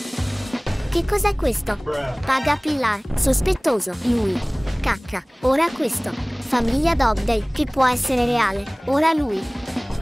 Che cos'è questo? Paga Pillar. Sospettoso. Lui. Cacca. Ora questo. Famiglia Dog Day. Che può essere reale. Ora lui.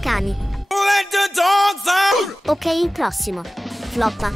Cani. Ok, il prossimo. Floppa.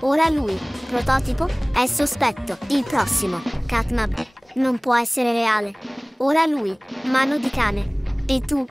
Ora lui. Prototipo? È sospetto. Il prossimo. Catnab. Non può essere reale. Ora lui. Mano di cane. E tu?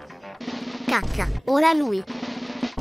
Cacca. Ora lui.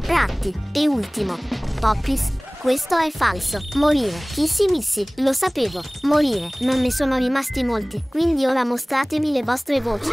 Ratti. E ultimo. Poppis. Questo è falso. Morire. Kissi missi. Lo sapevo. Morire. Non ne sono rimasti molti. Quindi ora mostratemi le vostre voci.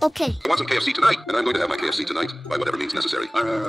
Ok.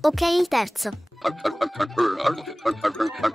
Ok, il terzo.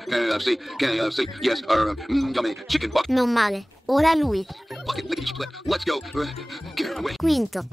KFC, KFC, yes, yummy chicken buck. Non male. Ora lui. Quinto.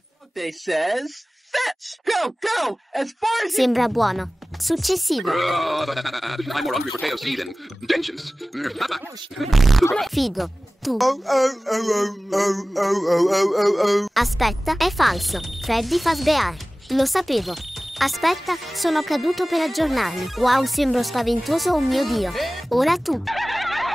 Sembra buono. Successivo. Figo. Tu. Aspetta, è falso. Freddy Fazbear. Lo sapevo. Aspetta, sono caduto per aggiornarmi. Wow, sembro spaventoso, oh mio dio. Ora tu.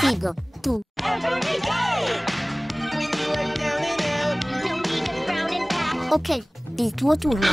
Figo. Tu. Ok, il tuo turno.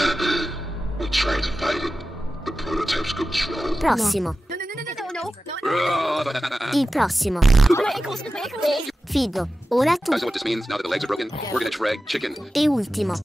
Prossimo. Il prossimo. Figo. Ora tu. E ultimo.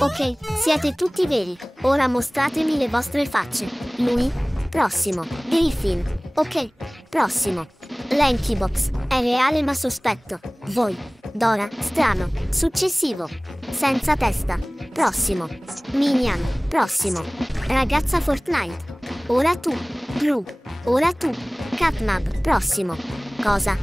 Ok, siete tutti veri. Ora mostratemi le vostre facce. Lui? Prossimo. Griffin. Ok, prossimo. Lanky Box. È reale ma sospetto. Voi. Dora. Strano. Successivo. Senza testa. Prossimo. Minion. Prossimo. Ragazza Fortnite. Ora tu. Gru. Ora tu. Catnab. Prossimo. Cosa?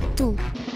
Tu.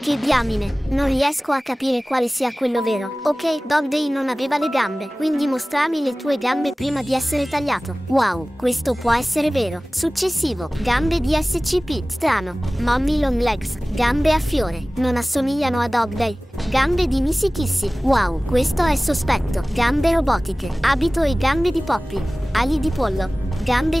Che diamine, non riesco a capire quale sia quello vero. Ok, Dog Day non aveva le gambe, quindi mostrami le tue gambe prima di essere tagliato. Wow, questo può essere vero. Successivo, gambe di SCP, strano. Mommy Long Legs, gambe a fiore, non assomigliano a Dog Day. Gambe di Missy Kissy, wow, questo è sospetto. Gambe robotiche, abito e gambe di Poppy, ali di pollo. Gambe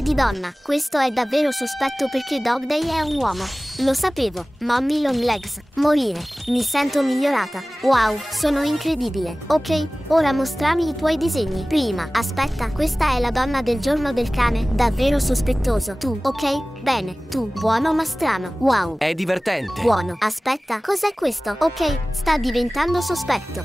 di donna, questo è davvero sospetto perché Dog Day è un uomo. Lo sapevo, Mommy Long Legs, morire, mi sento migliorata. Wow, sono incredibile. Ok, ora mostrami i tuoi disegni. Prima, aspetta, questa è la donna del giorno del cane, davvero sospettoso. Tu, ok? Bene, tu, buono ma strano. Wow. È divertente. Buono. Aspetta, cos'è questo? Ok, sta diventando sospetto.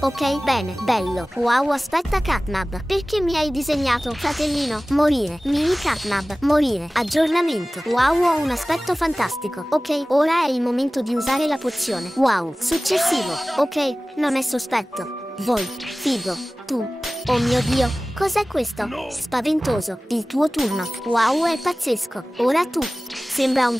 Ok, bene, bello. Wow, aspetta Catnab. Perché mi hai disegnato, fratellino? Morire. Mini Catnab. Morire. Aggiornamento. Wow, ho un aspetto fantastico. Ok, ora è il momento di usare la pozione. Wow. Successivo. Ok, non è sospetto. Voi. Figo. Tu. Oh mio Dio, cos'è questo? Spaventoso. Il tuo turno. Wow, è pazzesco. Ora tu. Sembra un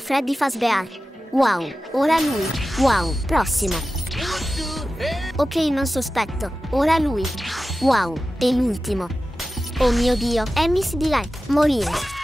Freddy Fazbear. Wow, ora lui. Wow, prossimo. Ok, non sospetto. Ora lui. Wow, e l'ultimo. Oh mio Dio, è Miss Delight. Morire.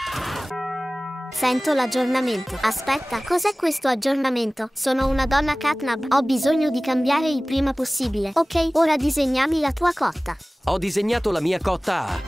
Sento l'aggiornamento. Aspetta, cos'è questo aggiornamento? Sono una donna Catnab. Ho bisogno di cambiare il prima possibile. Ok, ora disegnami la tua cotta. Ho disegnato la mia cotta A.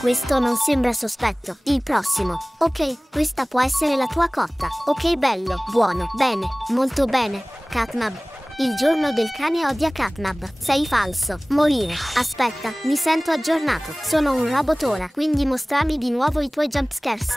Questo non sembra sospetto. Il prossimo. Ok, questa può essere la tua cotta. Ok, bello, buono, bene, molto bene. Catnab. Il giorno del cane odia Catnab. Sei falso. Morire. Aspetta, mi sento aggiornato. Sono un robot ora, quindi mostrami di nuovo i tuoi jumpscares.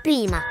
Prima.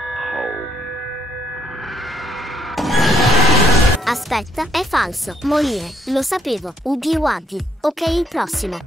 Aspetta, è falso. Morire. Lo sapevo. Ughi Wuggy. Ok, il prossimo.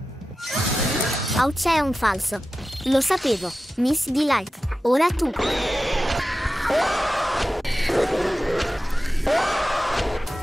Ouch è un falso. Lo sapevo. Miss Delight. Ora tu.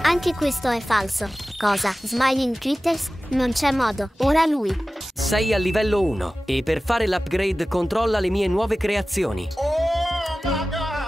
Anche questo è falso. Cosa? Smiling Critters? Non c'è modo. Ora lui. Sei a livello 1 e per fare l'upgrade controlla le mie nuove creazioni.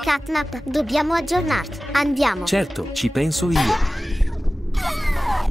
Catnap, dobbiamo aggiornarti. Andiamo. Certo, ci penso io.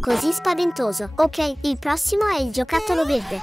Così spaventoso. Ok, il prossimo è il giocattolo verde.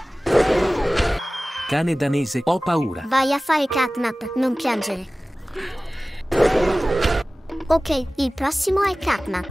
Cane danese, ho paura. Vai a fare catnap, non piangere. Ok, il prossimo è catnap.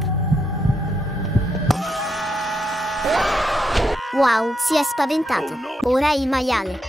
Wow, si è spaventato. Ora è il maiale.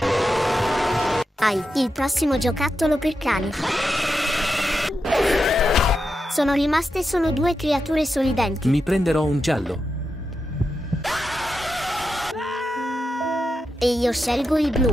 Hai, il prossimo giocattolo per cani. Sono rimaste solo due creature sorridenti. Mi prenderò un giallo. E io scelgo il blu.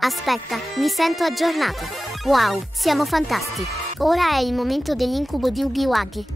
Aspetta, mi sento aggiornato. Wow, siamo fantastici. Ora è il momento dell'incubo di Ugi Wagi.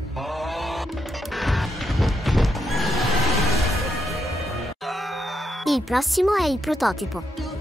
Il prossimo è il prototipo.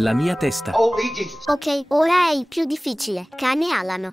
La mia testa. Ok, ora è il più difficile. Cane alano.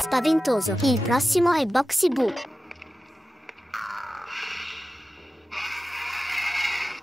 Spaventoso. Il prossimo è Boxy Boo.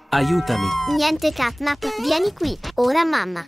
Aiutami. Niente catnap, vieni qui. Ora mamma.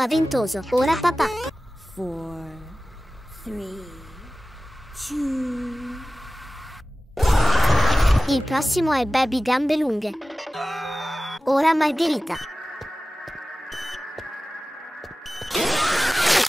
Spaventoso. Ora papà. Four, three, two. Il prossimo è Baby Gambe Lunghe. Ora Margherita.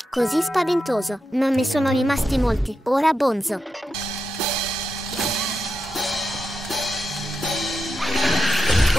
Così spaventoso, non ne sono rimasti molti. Ora Bonzo.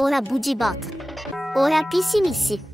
Ora Bugibot. Ora Pissimissi.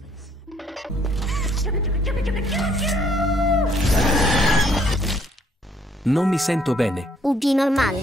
Non mi sento bene. UB normale.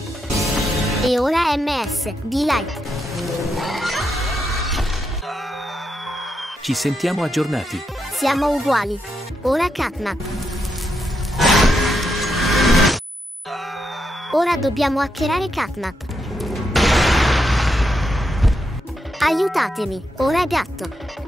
E ora MS, D-Light. Ci sentiamo aggiornati. Siamo uguali. Ora Catnap. Ora dobbiamo hackerare Catnap. Aiutatemi. Ora gatto.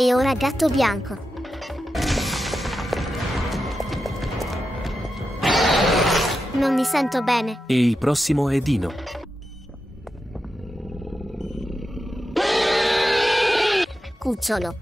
E ora gatto bianco. Non mi sento bene. E il prossimo è Dino. Cucciolo.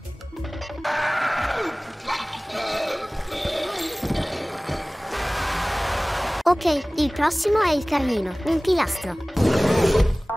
Ok, il prossimo è il Carlino, un pilastro.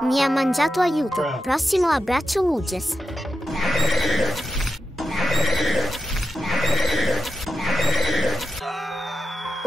Mi ha mangiato aiuto. Prossimo abbraccio Uges.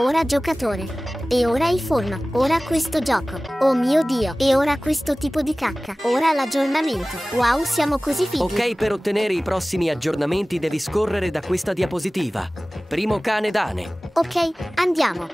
Ora giocatore. E ora il forno. Ora questo gioco. Oh mio dio. E ora questo tipo di cacca. Ora l'aggiornamento. Wow, siamo così fighi. Ok, per ottenere i prossimi aggiornamenti devi scorrere da questa diapositiva. Primo cane Dane. Ok, andiamo.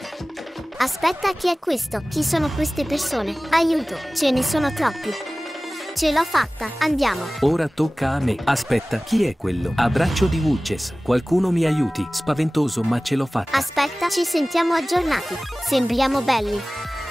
Aspetta, chi è questo? Chi sono queste persone? Aiuto, ce ne sono troppi. Ce l'ho fatta, andiamo. Ora tocca a me. Aspetta, chi è quello? Abbraccio di Wutches. Qualcuno mi aiuti. Spaventoso, ma ce l'ho fatta. Aspetta, ci sentiamo aggiornati. Sembriamo belli.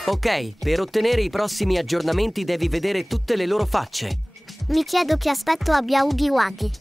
Ok, per ottenere i prossimi aggiornamenti devi vedere tutte le loro facce. Mi chiedo che aspetto abbia Ugi Wagi.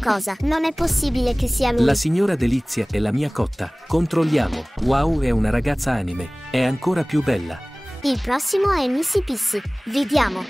Cosa? Non è possibile che sia lui. La signora Delizia è la mia cotta. Controlliamo. Wow è una ragazza anime. È ancora più bella. Il prossimo è Missy Pissy. Vediamo.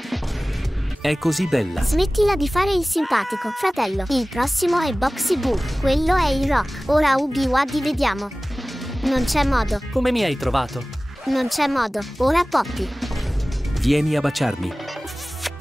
È così bella. Smettila di fare il simpatico, fratello. Il prossimo è Boxy Boo. Quello è il rock. Ora Ugi Wagi vediamo. Non c'è modo. Come mi hai trovato? Non c'è modo. Ora Poppy. Vieni a baciarmi.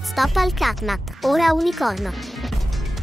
Stop al catnap. Ora unicorno.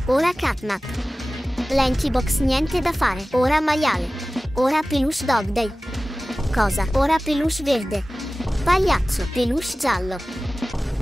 Ora catnap. Lanky box niente da fare. Ora maiale. Ora peluche dog day. Cosa? Ora peluche verde. Pagliaccio. Peluche giallo.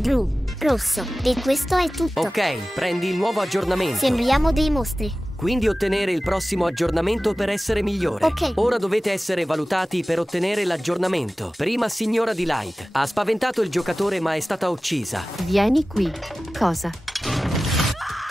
Blu. Rosso. E questo è tutto. Ok, prendi il nuovo aggiornamento. Sembriamo dei mostri. Quindi ottenere il prossimo aggiornamento per essere migliore. Ok. Ora dovete essere valutati per ottenere l'aggiornamento. Prima signora Delight. Ha spaventato il giocatore ma è stata uccisa. Vieni qui. Cosa?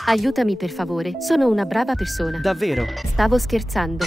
Aiutami per favore, sono una brava persona. Davvero? Stavo scherzando.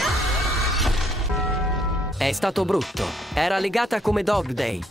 È stato brutto. Era legata come Dog Day.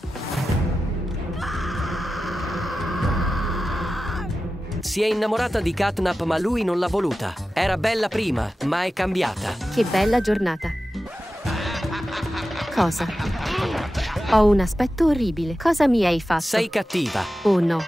Si è innamorata di Catnap ma lui non l'ha voluta. Era bella prima, ma è cambiata. Che bella giornata. Cosa? Ho un aspetto orribile. Cosa mi hai fatto? Sei cattiva. Oh no.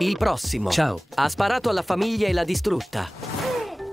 Il prossimo. Ciao. Ha sparato alla famiglia e l'ha distrutta.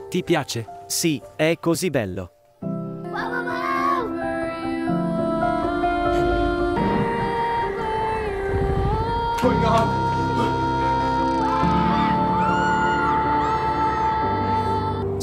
Ti piace? Sì, è così bello.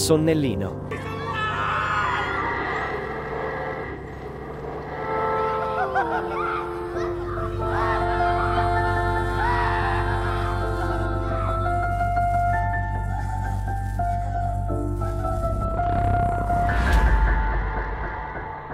Sonnellino.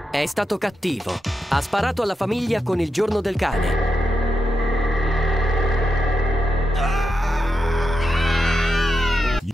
È stato cattivo. Ha sparato alla famiglia con il giorno del cane.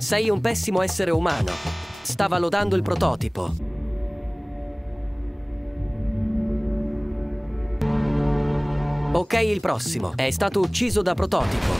Sei un pessimo essere umano. Stava lodando il prototipo. Ok, il prossimo. È stato ucciso da prototipo.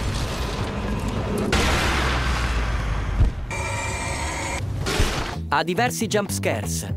Ha diversi jump scares.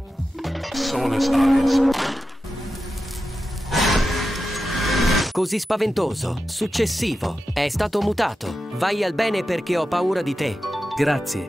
Così spaventoso. Successivo. È stato mutato. Vai al bene perché ho paura di te. Grazie.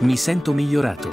Mi sento migliorato.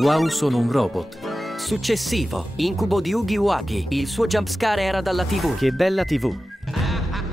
Wow, sono un robot. Successivo. Incubo di Ugi Wagi. Il suo jumpscare era dalla TV. Che bella TV.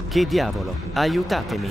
Che diavolo, aiutatemi.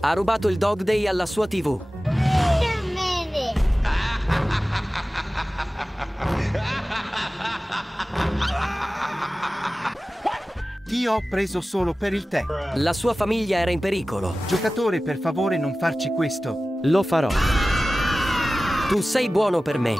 Ha rubato il Dog Day alla sua TV. Ti ho preso solo per il tè. La sua famiglia era in pericolo. Giocatore, per favore non farci questo. Lo farò. Tu sei buono per me.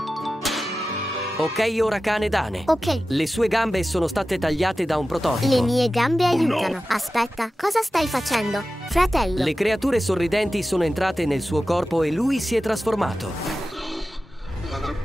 Ok, ora cane Dane. Ok. Le sue gambe sono state tagliate da un prototipo. Le mie gambe aiutano. Aspetta, cosa stai facendo? Fratello. Le creature sorridenti sono entrate nel suo corpo e lui si è trasformato.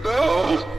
No!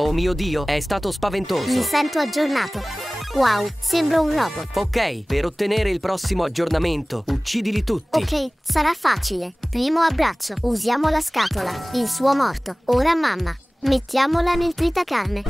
Oh mio Dio, è stato spaventoso. Mi sento aggiornato. Wow, sembro un robot. Ok, per ottenere il prossimo aggiornamento, uccidili tutti. Ok, sarà facile. Primo abbraccio. Usiamo la scatola. Il suo morto. Ora mamma. Mettiamola nel tritacarne.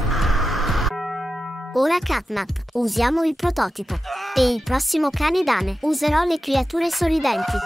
Ora Catnap. Usiamo il prototipo. E il prossimo cane Dane. Userò le creature sorridenti.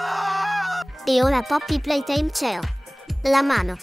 E ora Poppy Playtime Ceo. La mano.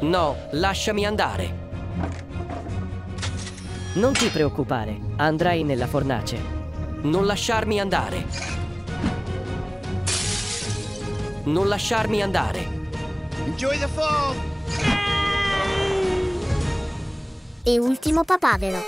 No, lasciami andare. Non ti preoccupare, andrai nella fornace. Non lasciarmi andare. Non lasciarmi andare. Enjoy the fall! E ultimo papavero.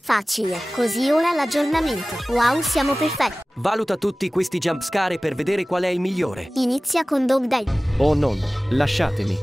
Facile, così ora l'aggiornamento. Wow, siamo perfetti. Valuta tutti questi jumpscare per vedere qual è il migliore. Inizia con Dog Day. Oh non, lasciatemi.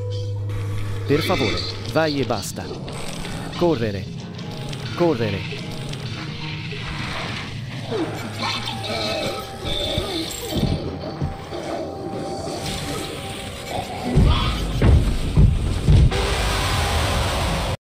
Per favore, vai e basta. Correre. Correre.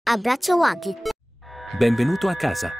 Abbraccio Wagi. Benvenuto a casa.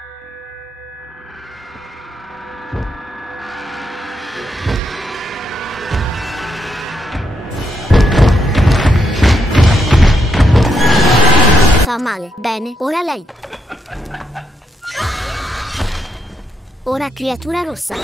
Fa male. Bene, ora lei. Ora creatura rossa.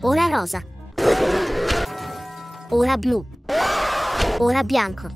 Ora rosa. Ora blu. Ora bianco.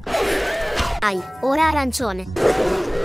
Ai, ora arancione.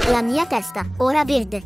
La mia testa, ora verde.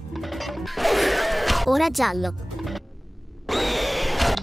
Ora giallo.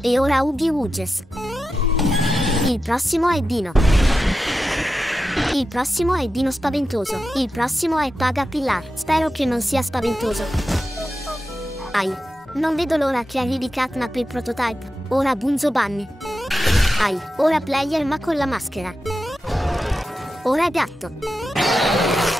E ora Ugi Uges. Il prossimo è Dino. Il prossimo è Dino spaventoso. Il prossimo è Paga Pillar. Spero che non sia spaventoso. Ai. Non vedo l'ora che arrivi Catnap il prototype. Ora Bunzo Bunny. Ai. Ora player ma con la maschera. Ora gatto.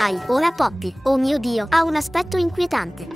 Ai. Ora Poppy. Oh mio dio, ha un aspetto inquietante.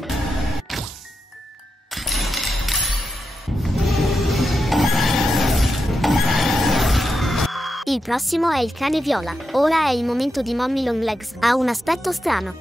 Il prossimo è il cane viola. Ora è il momento di Mommy Longlegs. Ha un aspetto strano.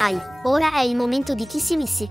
Ai, ora è il momento di Kissy Missy.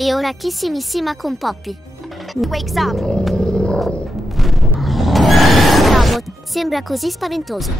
E ora Kissy Missy ma con Poppy. Wakes up! Robot, sembra così spaventoso.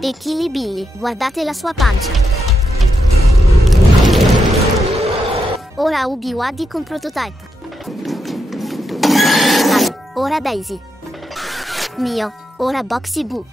E Killy Billy, guardate la sua pancia. Ora Ubi Waddy con prototype. Ora Daisy. Mio, ora Boxy Boo.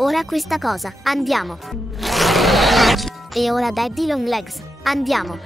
Ora questa cosa, andiamo. E ora Daddy Longlegs, andiamo.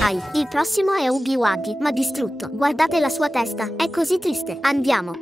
Ai, il prossimo è Ubi Waddy, ma distrutto. Guardate la sua testa, è così triste. Andiamo.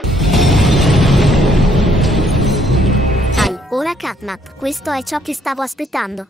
Ai, ora Catnap, questo è ciò che stavo aspettando.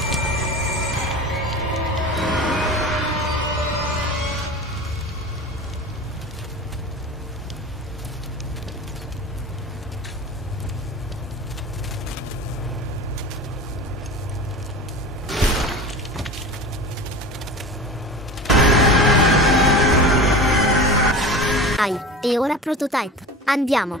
E ora prototype. Andiamo.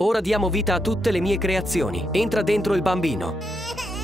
Ora diamo vita a tutte le mie creazioni. Entra dentro il bambino.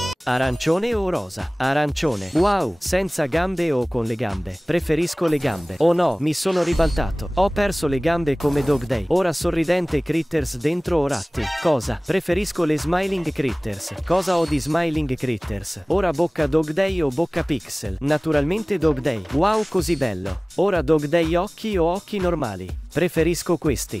Arancione o rosa? Arancione. Wow, senza gambe o con le gambe. Preferisco le gambe. Oh no, mi sono ribaltato. Ho perso le gambe come Dog Day. Ora sorridente critters dentro o ratti. Cosa? Preferisco le smiling critters. Cosa ho di smiling critters? Ora bocca Dog Day o bocca pixel? Naturalmente Dog Day. Wow, così bello. Ora Dog Day occhi o occhi normali? Preferisco questi.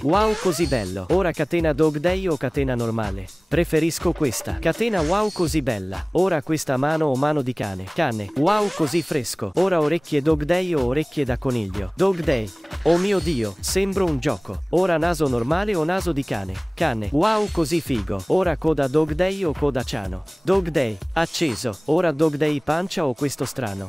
Wow, così bello. Ora catena Dog Day o catena normale? Preferisco questa. Catena wow così bella. Ora questa mano o mano di cane. Cane. Wow così fresco. Ora orecchie Dog Day o orecchie da coniglio. Dog Day. Oh mio dio, sembro un gioco. Ora naso normale o naso di cane. Cane. Wow così figo. Ora coda Dog Day o coda ciano. Dog Day. Acceso. Ora Dog Day pancia o questo strano.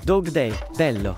Dog Day. Bello.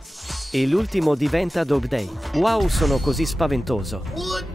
E l'ultimo diventa Dog Day. Wow sono così spaventoso.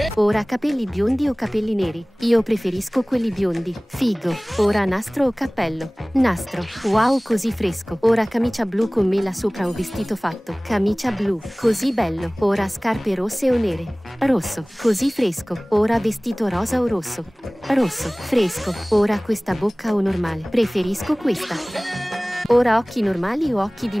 Ora capelli biondi o capelli neri? Io preferisco quelli biondi. Figo. Ora nastro o cappello? Nastro. Wow, così fresco. Ora camicia blu con mela sopra o vestito fatto. Camicia blu. Così bello. Ora scarpe rosse o nere? Rosso. Così fresco. Ora vestito rosa o rosso? Rosso. Fresco. Ora questa bocca o normale? Preferisco questa. Ora occhi normali o occhi di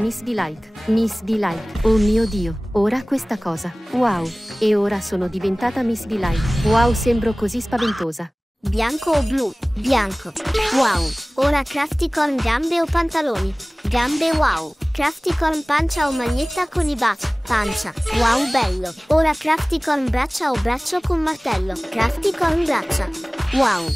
Miss Delight? Miss Delight. Oh mio Dio. Ora questa cosa. Wow. E ora sono diventata Miss Delight. Wow, sembro così spaventosa. Bianco o blu? Bianco. Wow. Ora crafty con gambe o pantaloni? Gambe wow. Crafty con pancia o maglietta con i baci? Pancia. Wow bello. Ora crafty con braccia o braccio con martello? Crafty con braccia. Wow.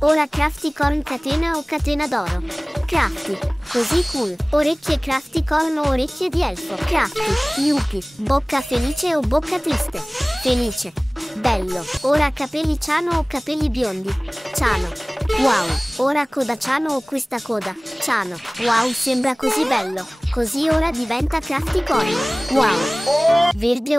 Ora crafty con catena o catena d'oro? Crafty. Così cool. Orecchie crafty con o orecchie di elfo? Crafty. Yuppie. Bocca felice o bocca triste? Felice. Bello. Ora capelli ciano o capelli biondi? Ciano. Wow. Ora coda ciano o questa coda? Ciano. Wow, sembra così bello. Così ora diventa crafty corn. Wow. Verde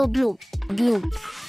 o blu? Blu.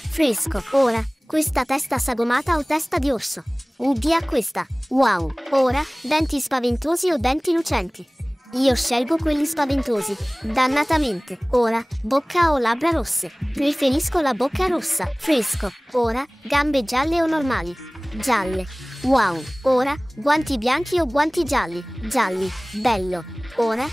Fresco. Ora, questa testa sagomata o testa di orso? Ubbia questa. Wow. Ora, denti spaventosi o denti lucenti? Io scelgo quelli spaventosi. Dannatamente. Ora, bocca o labbra rosse. Preferisco la bocca rossa. Fresco. Ora, gambe gialle o normali? Gialle. Wow. Ora, guanti bianchi o guanti gialli? Gialli. Bello. Ora,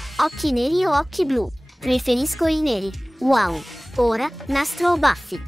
occhi neri o occhi blu? Preferisco i neri. Wow. Ora, nastro o baffi?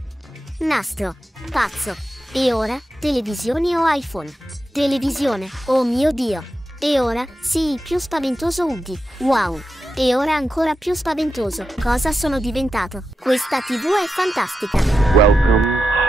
Nastro. Pazzo. E ora, televisioni o iPhone? Televisione. Oh mio Dio. E ora, sì, più spaventoso Uggy. Wow. E ora ancora più spaventoso. Cosa sono diventato? Questa TV è fantastica. Welcome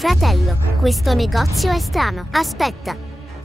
Fratello, questo negozio è strano. Aspetta.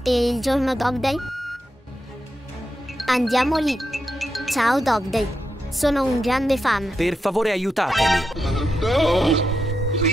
E il giorno Dog Day? Andiamo lì. Ciao Dog Day. Sono un grande fan. Per favore aiutatemi.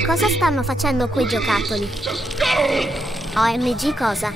Cosa stanno facendo quei giocattoli? OMG cosa?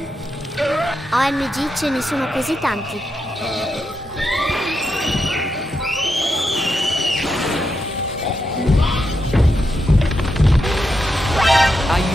OMG ce ne sono così tanti.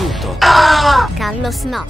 Aiuto. Carlos no.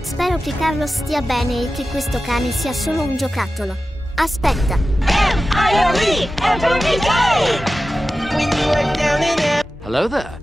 Spero che Carlos stia bene e che questo cane sia solo un giocattolo. Aspetta. Hello there.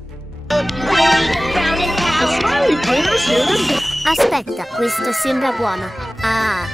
Aspetta, questo sembra buono. Ah,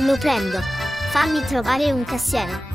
lo prendo. Fammi trovare un cassiere.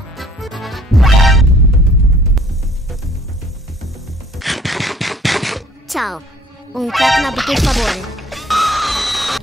Ciao. Un catnap per favore.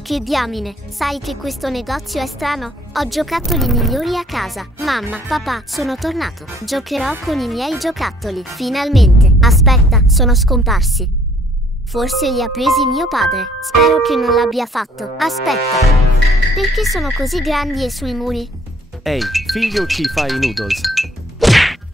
Che diamine, sai che questo negozio è strano? Ho giocattoli migliori a casa. Mamma, papà, sono tornato. Giocherò con i miei giocattoli. Finalmente. Aspetta, sono scomparsi. Forse li ha presi mio padre. Spero che non l'abbia fatto. Aspetta. Perché sono così grandi e sui muri? Ehi, figlio ci fai i noodles.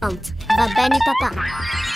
Out. Va bene papà.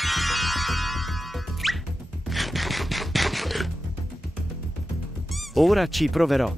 Ora ci proverò.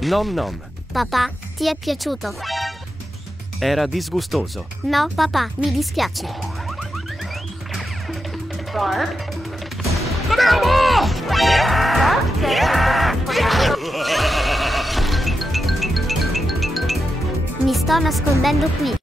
Nom nom. Papà, ti è piaciuto? Era disgustoso. No, papà, mi dispiace. Mi sto nascondendo qui.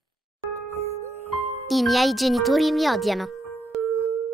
I miei genitori mi odiano.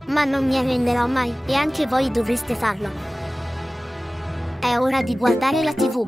Ma non mi arrenderò mai e anche voi dovreste farlo. È ora di guardare la tv.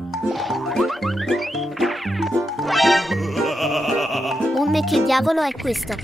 Umme che diavolo è questo?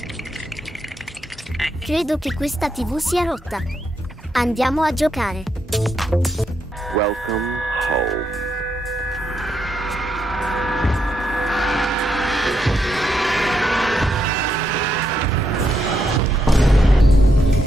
Credo che questa tv sia rotta. Andiamo a giocare. Welcome home.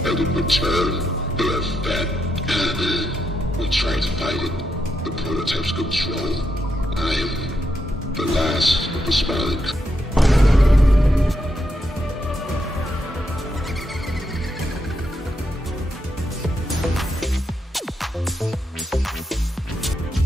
In return, if that we try to fight it, prototype's control. I am the last of the smiling.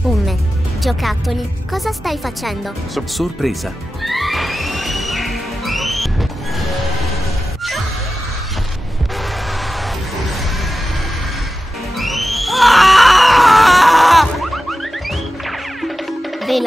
Umme. Giocattoli, cosa stai facendo? Sorpresa.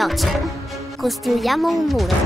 Veloce. Costruiamo un muro.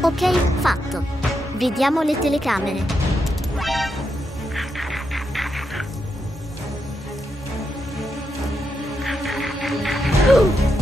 Ok, fatto. Vediamo le telecamere.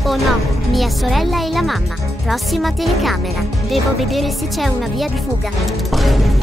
Oh no, mia sorella e la mamma. Prossima telecamera. Devo vedere se c'è una via di fuga.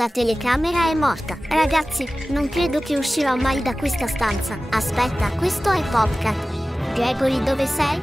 La telecamera è morta. Ragazzi, non credo che uscirò mai da questa stanza. Aspetta, questo è Popcat. Gregory, dove sei?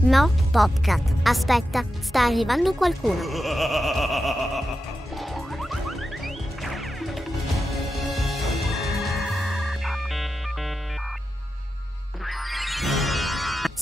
No, Popcat. Aspetta, sta arrivando qualcuno.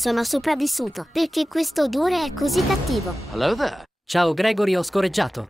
Sono sopravvissuto perché questo odore è così cattivo. Hello there. Ciao Gregory, ho scorreggiato.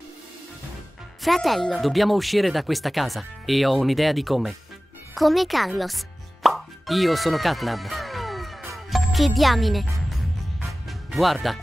Fratello, Dobbiamo uscire da questa casa e ho un'idea di come. come Carlos. Io sono Catnab. Che diamine. Guarda,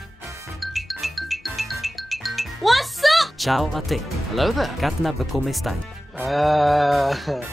What's up? ciao a te. Hello there. Catnab, come stai?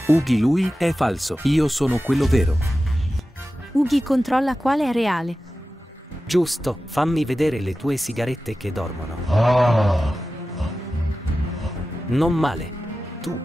Ughi lui è falso. Io sono quello vero. Ughi controlla quale è reale. Giusto, fammi vedere le tue sigarette che dormono. Non male. Tu.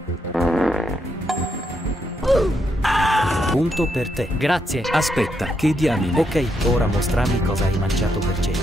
Punto per te. Grazie. Aspetta, che diamine. Ok, ora mostrami cosa hai mangiato per cena.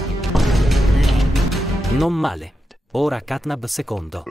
Non male. Ora Catnab secondo.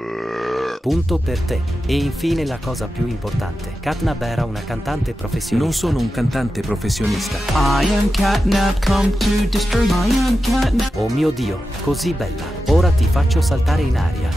Punto per te. E infine la cosa più importante. Katnab era una cantante professionista. Non sono un cantante professionista. Katnab, oh mio Dio, così bella. Ora ti faccio saltare in aria.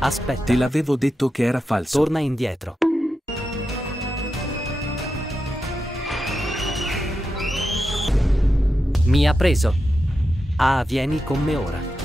Aspetta. Te l'avevo detto che era falso. Torna indietro. Mi ha preso. Ah, vieni con me ora.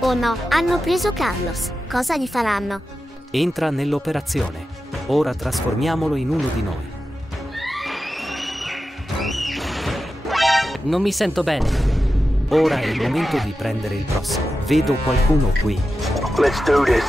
Oh no, hanno preso Carlos. Cosa gli faranno? Entra nell'operazione. Ora trasformiamolo in uno di noi. Non mi sento bene. Ora è il momento di prendere il prossimo. Vedo qualcuno qui. Let's do this.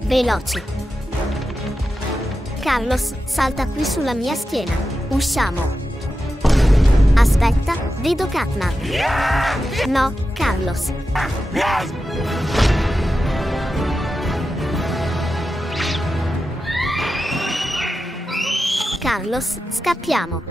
Veloce. Carlos, salta qui sulla mia schiena. Usciamo. Aspetta, vedo Katnab. No, Carlos. Carlos, scappiamo.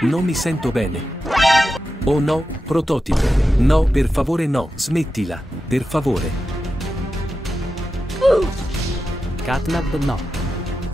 Non mi sento bene. Oh no, prototipo. No, per favore no, smettila. Per favore. Catnab no.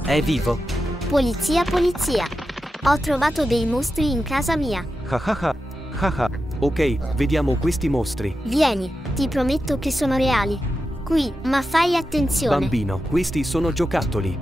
È vivo. Polizia, polizia. Ho trovato dei mostri in casa mia. Hahaha. Haha. Ok, vediamo questi mostri. Vieni, ti prometto che sono reali. Qui, ma fai attenzione. Bambino, questi sono giocattoli.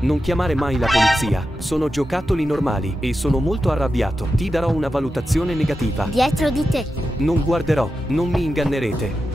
Non chiamare mai la polizia, sono giocattoli normali e sono molto arrabbiato. Ti darò una valutazione negativa. Dietro di te. Non guarderò, non mi ingannerete.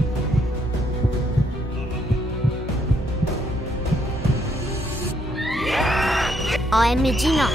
OMG no.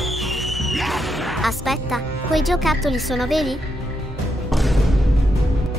Aspetta, quei giocattoli sono veri?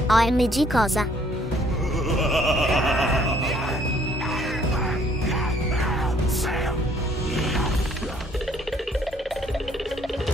OMG cosa?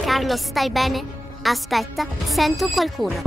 Carlo, stai bene? Aspetta, sento qualcuno.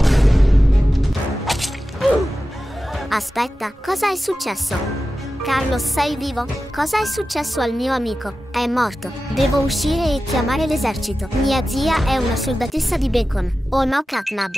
Aspetta, cosa è successo? Carlos, sei vivo? Cosa è successo al mio amico? È morto. Devo uscire e chiamare l'esercito. Mia zia è una soldatessa di bacon. Oh no, Catnab.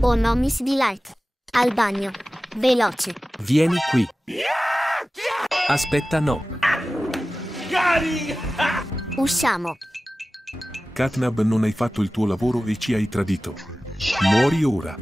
Oh no, Miss Delight. Al bagno. Veloce. Vieni qui. Aspetta no. Usciamo. Catnab non hai fatto il tuo lavoro e ci hai tradito. Muori ora.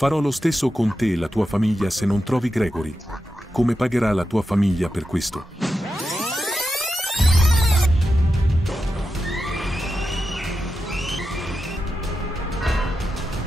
Farò lo stesso con te e la tua famiglia se non trovi Gregory. Come pagherà la tua famiglia per questo?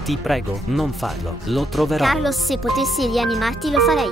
Ti prego, non farlo. Lo troverò. Carlos, se potessi rianimarti lo farei.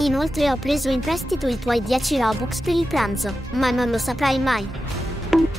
Inoltre ho preso in prestito i tuoi 10 Robux per il pranzo, ma non lo saprai mai.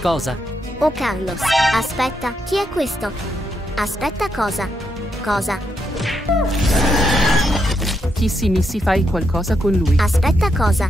Cosa? Oh Carlos, aspetta, chi è questo? Aspetta cosa? Cosa? Kissy Missy fai qualcosa con lui. Aspetta cosa?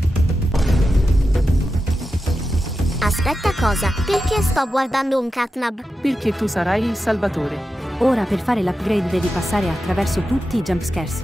Aspetta cosa? Perché sto guardando un catnab? Perché tu sarai il salvatore. Ora per fare l'upgrade devi passare attraverso tutti i jumpscares.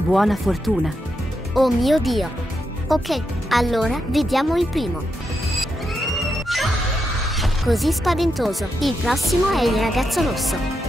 Buona fortuna. Oh mio Dio. Ok, allora vediamo il primo. Così spaventoso. Il prossimo è il ragazzo rosso.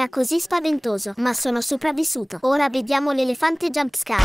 Era così spaventoso, ma sono sopravvissuto. Ora vediamo l'elefante jumpscare.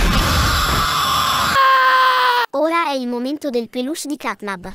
Ora è il momento del peluche di Catnab.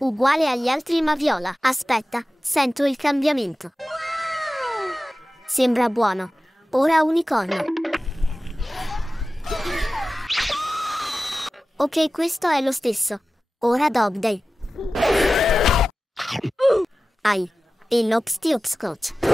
Uguale agli altri ma viola. Aspetta, sento il cambiamento. Sembra buono. Ora unicorno. Ok, questo è lo stesso. Ora Dog Day. Ai. E l'Opstiopscotch.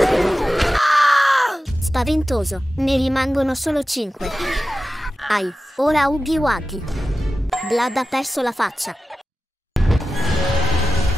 Spaventoso. Ne rimangono solo 5. Ai. Ora Uggy Wuggy. Vlad ha perso la faccia.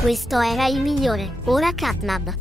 Questo era il migliore. Ora Catnab.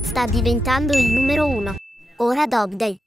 Sta diventando il numero uno. Ora Dog Day.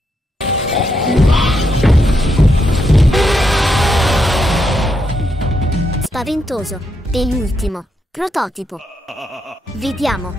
Spaventoso. E l'ultimo. Prototipo. Vediamo.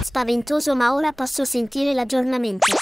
Spaventoso ma ora posso sentire l'aggiornamento.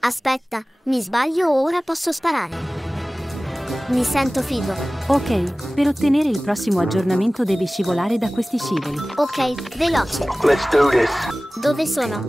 Aspetta, mi sbaglio o ora posso sparare? Mi sento figo. Ok, per ottenere il prossimo aggiornamento devi scivolare da questi scivoli. Ok, veloce. Let's do this. Dove sono?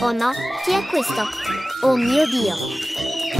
Oh no, chi è questo? Oh mio Dio.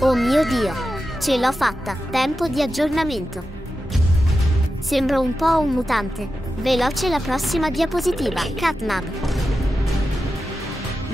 Oh mio Dio. Ce l'ho fatta. Tempo di aggiornamento. Sembra un po' un mutante. Veloce la prossima diapositiva. Catnab.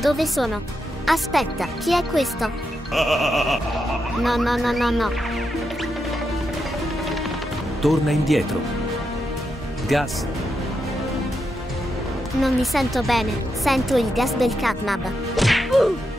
Dove sono? Aspetta, chi è questo? No, no, no, no, no. Torna indietro. Gas. Non mi sento bene. Sento il gas del catnab.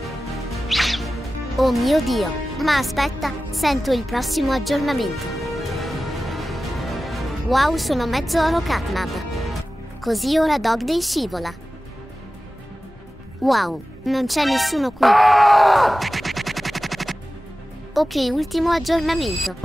Oh mio Dio. Ma aspetta, sento il prossimo aggiornamento. Wow, sono mezzo oro catnab. Così ora Dog Day scivola. Wow, non c'è nessuno qui. Ok, ultimo aggiornamento.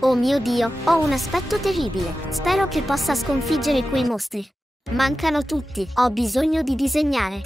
Oh mio Dio, ho un aspetto terribile. Spero che possa sconfiggere quei mostri. Mancano tutti. Ho bisogno di disegnare.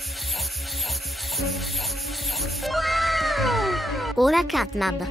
Ora Catnab.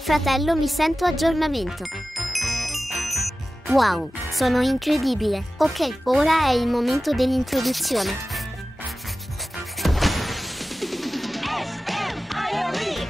Fratello, mi sento aggiornamento. Wow, sono incredibile. Ok, ora è il momento dell'introduzione.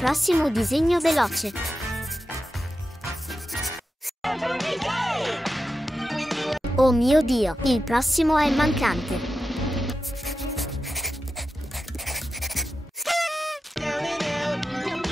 Prossimo disegno veloce. Oh mio Dio, il prossimo è mancante.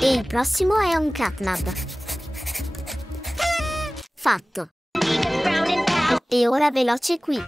E il prossimo è un catnab. Fatto. E ora veloce qui.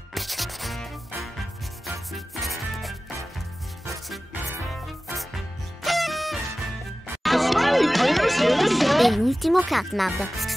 E l'ultimo catnab.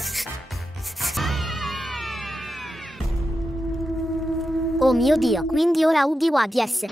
Oh mio Dio, quindi ora Udi Wadi S.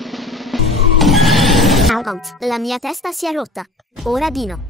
Out. La mia testa si è rotta. Ora Dino.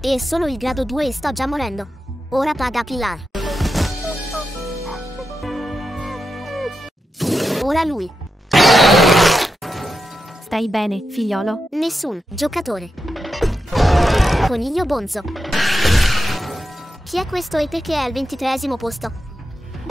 E solo il grado 2 e sto già morendo. Ora paga Pilar. Ora lui. Stai bene, figliolo? Nessun giocatore. Coniglio Bonzo. Chi è questo e perché è al ventitreesimo posto?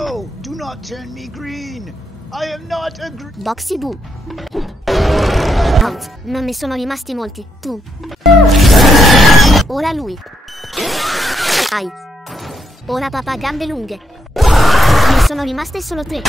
Oh, do not turn me green. I am not a gr- Boxy Boo. Out. Non ne sono rimasti molti. Tu. Ora lui. Ai. Ora papà gambe lunghe. Ne sono rimaste solo tre.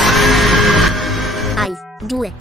Ai. Due.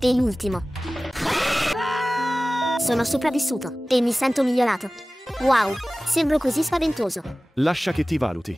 E l'ultimo. Sono sopravvissuto e mi sento migliorato. Wow, sembro così spaventoso. Lascia che ti valuti.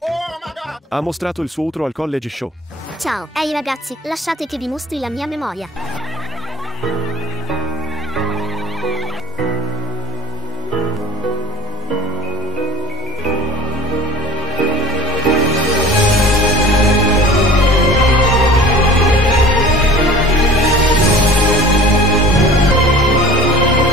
Ha mostrato il suo utro al college show. Ciao, ehi ragazzi, lasciate che vi mostri la mia memoria.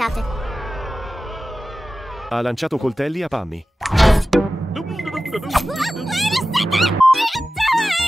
Giudicate? Ha lanciato coltelli a Pammy.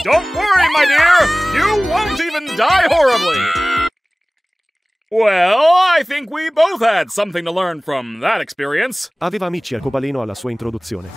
Don't worry, my dear! You won't even die horribly! Well, I think we both had something to learn from that experience. Aveva amici arcobaleno alla sua introduzione.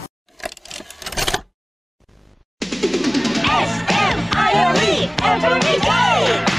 S-M-I-L-E every day!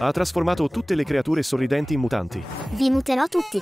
Ha trasformato tutte le creature sorridenti in mutanti. Vi muterò tutti.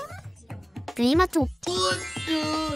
Prima tu.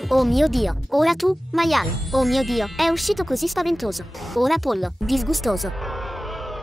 Oh mio Dio. Ora tu, maiale. Oh mio Dio, è uscito così spaventoso. Ora pollo, disgustoso.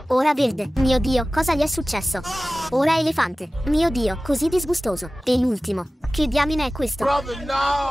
Ora verde. Mio Dio, cosa gli è successo? Ora elefante. Mio Dio, così disgustoso. E l'ultimo. Che diamine è questo?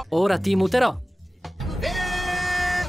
Ora ti muterò.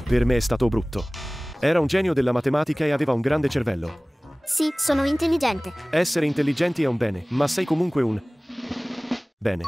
Per me è stato brutto. Era un genio della matematica e aveva un grande cervello. Sì, sono intelligente. Essere intelligenti è un bene, ma sei comunque un... Bene.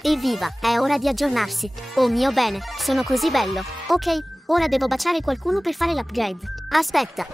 Evviva, è ora di aggiornarsi. Oh mio bene, sono così bello. Ok, ora devo baciare qualcuno per fare l'upgrade. Aspetta.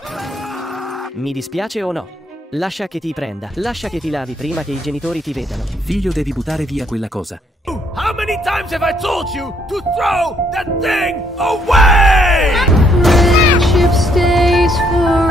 Mi dispiace o no? Lascia che ti prenda, lascia che ti lavi prima che i genitori ti vedano. Figlio devi buttare via quella cosa. How many times have I told you to throw that thing away? Friendship stays forever.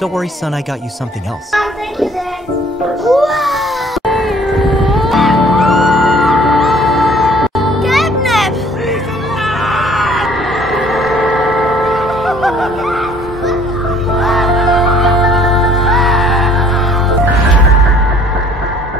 Don't worry, son, I got you something else. Oh, thank you, Dad. Wow!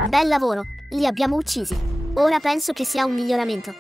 Bel lavoro, li abbiamo uccisi. Ora penso che sia un miglioramento.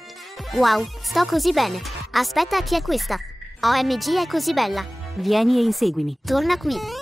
Wow, sto così bene. Aspetta, chi è questa? OMG è così bella. Vieni e inseguimi. Torna qui.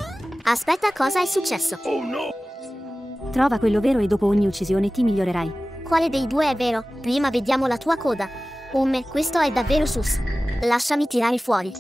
Aspetta, cosa è successo? Oh no! Trova quello vero e dopo ogni uccisione ti migliorerai. Quale dei due è vero? Prima vediamo la tua coda. Umme, questo è davvero sus. Lasciami tirare fuori.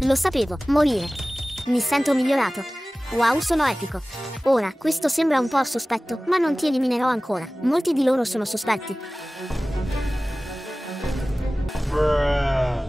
Lo sapevo, morire. Mi sento migliorato. Wow, sono epico. Ora, questo sembra un po' sospetto, ma non ti eliminerò ancora. Molti di loro sono sospetti.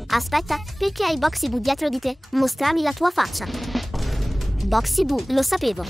Aspetta, perché hai Boxy Boo dietro di te? Mostrami la tua faccia. Boxy Boo, lo sapevo.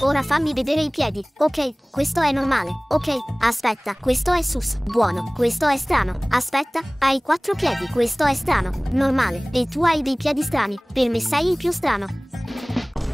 Ora fammi vedere i piedi. Ok, questo è normale. Ok, aspetta, questo è sus. Buono, questo è strano. Aspetta, hai quattro piedi. Questo è strano. Normale. E tu hai dei piedi strani. Per me sei il più strano.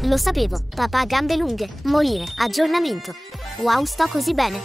Lo sapevo. Papà gambe lunghe. Morire. Aggiornamento. Wow, sto così bene.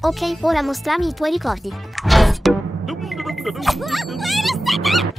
Ok, ora mostrami i tuoi ricordi.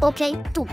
Ok, tu.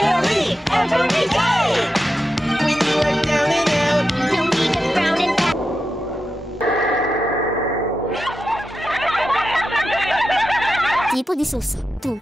S-M-I-R-E every day. When you are down and out, don't even. Tipo di sus. Tu.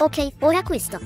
Ok, ora questo.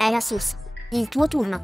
Era sus. Il tuo turno.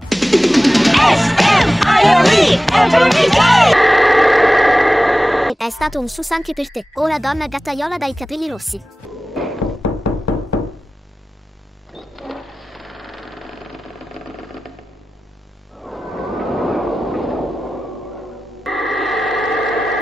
È stato un sus anche per te. Ora donna gattaiola dai capelli rossi.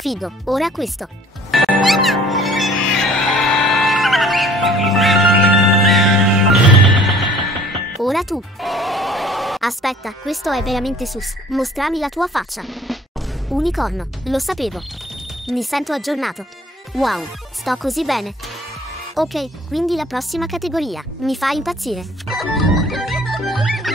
Figo, ora questo. Ora tu. Aspetta, questo è veramente sus. Mostrami la tua faccia. Unicorno, lo sapevo. Mi sento aggiornato. Wow, sto così bene. Ok, quindi la prossima categoria. Mi fa impazzire.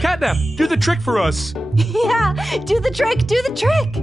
Catnap, do the trick for us. Yeah, do the trick, do the trick.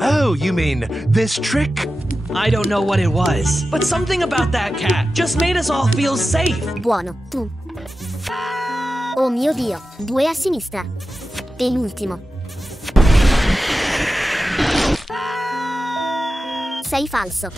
Oh, you mean this trick? I don't know what it was, but something about that cat just made us all feel safe. Buono, tu. Oh mio Dio, due a sinistra. L'ultimo. Sei falso.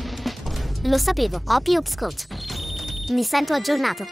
Lo sapevo, Opie Upscotch. Mi sento aggiornato.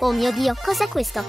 Oh mio Dio, cos'è questo?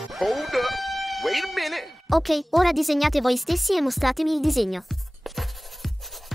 Ok, ora disegnate voi stessi e mostratemi il disegno.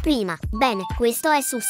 Prima, bene, questo è sus.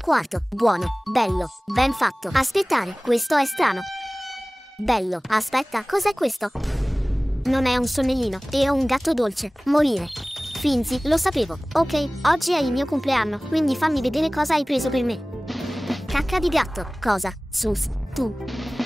Quarto, buono, bello, ben fatto. Aspettare, questo è strano. Bello, aspetta, cos'è questo? Non è un sonnellino, è un gatto dolce. Morire. Finzi, lo sapevo. Ok, oggi è il mio compleanno, quindi fammi vedere cosa hai preso per me. Cacca di gatto. Cosa? Sus. Tu.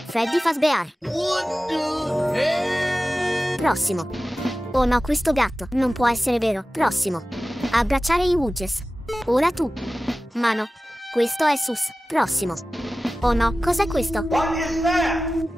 Freddy Fazbear. Prossimo. Oh no, questo gatto. Non può essere vero. Prossimo. Abbracciare i Wooges. Ora tu. Mano. Questo è sus. Prossimo. Oh no, cos'è questo?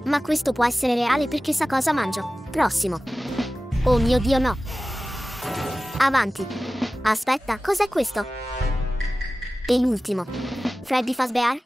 Ma questo può essere reale perché sa cosa mangio. Prossimo. Oh mio dio no. Avanti. Aspetta, cos'è questo? E l'ultimo. Freddy Fazbear?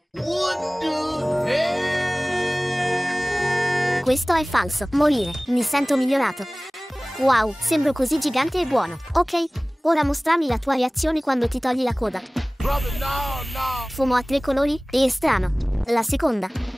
Questo è falso. Morire. Mi sento migliorato. Wow, sembro così gigante e buono. Ok, ora mostrami la tua reazione quando ti togli la coda. Fumo a tre colori e strano. La seconda.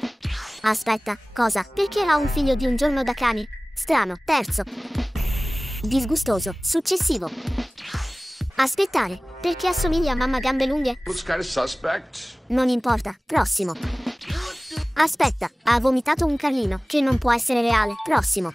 Aspetta, cosa? Perché ha un figlio di un giorno da cani? Strano. Terzo. Disgustoso. Successivo. Aspettare. Perché assomiglia a mamma gambe lunghe? Kind of. Non importa. Prossimo. Aspetta, ha vomitato un Carlino, che non può essere reale. Prossimo.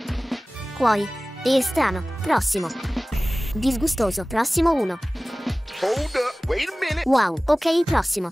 Cuori. E strano. Prossimo. Disgustoso. Prossimo 1. Hold up. Wait a minute. Wow, ok il prossimo.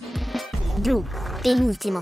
Blu. E l'ultimo.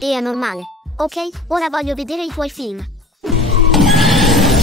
E è normale. Ok, ora voglio vedere i tuoi film.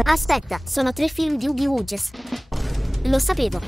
Aspetta, sono tre film di Oogie Wooges. Lo sapevo.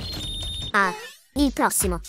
Ah, il prossimo.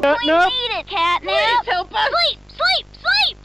We need it, Catnap. Please help us. Sleep, sleep, sleep.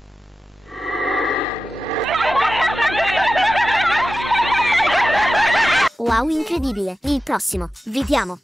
Wow, incredibile. Il prossimo. Vediamo.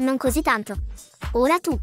Non così tanto. Ora tu.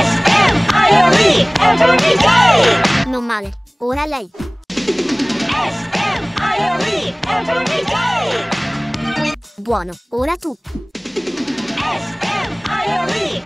S-M-I-L-E every day. Non male. Ora lei. S-M-I-L-E every day. Buono. Ora tu. S-M-I-L-E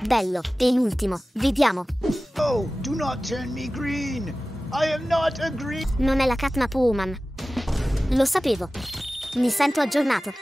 Bello. E l'ultimo. Vediamo. Oh, do not turn me green. I am not a green. Non è la Catnap Woman. Lo sapevo. Mi sento aggiornato.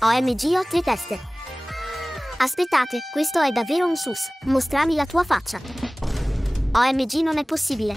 OMG ho tre teste. Aspettate, questo è davvero un sus. Mostrami la tua faccia. OMG non è possibile.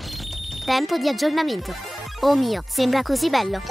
Tempo di aggiornamento. Oh mio, sembra così bello.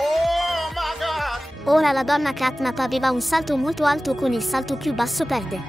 Ora la donna Catnap aveva un salto molto alto con il salto più basso perde.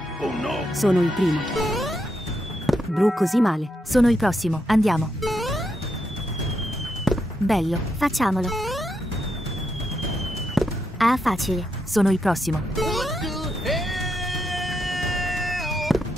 Sono il primo. Blu così male. Sono il prossimo. Andiamo. Bello. Facciamolo. Ah, facile. Sono il prossimo.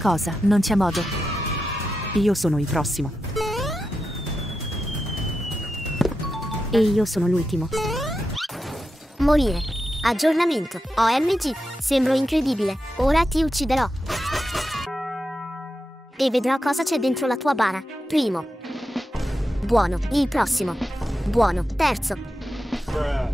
Cosa? Non c'è modo. Io sono il prossimo. E io sono l'ultimo. Morire. Aggiornamento. OMG. Sembro incredibile. Ora ti ucciderò. E vedrò cosa c'è dentro la tua bara. Primo. Buono. Il prossimo. Buono. Terzo.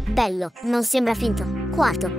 Bello. Non sembra finto. Quarto.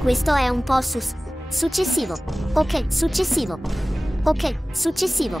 Questo è un po' sus. Successivo. Ok, successivo. Ok, successivo.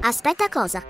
Aspetta cosa.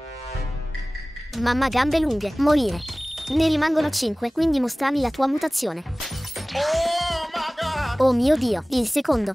Mamma gambe lunghe. Morire. Ne rimangono 5, quindi mostrami la tua mutazione. Oh mio dio, il secondo.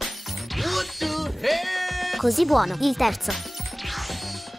Così buono, il terzo.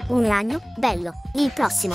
Un ragno, bello, il prossimo.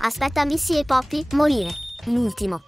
Aspetta Missy e Poppy, morire. L'ultimo.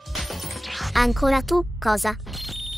Ancora tu, cosa?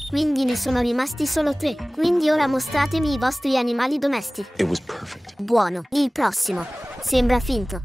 Quindi ne sono rimasti solo tre, quindi ora mostratemi i vostri animali domestici. It was perfect. Buono, il prossimo. Sembra finto.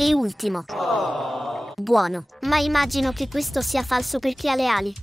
E ultimo. Buono, ma immagino che questo sia falso perché ha le ali.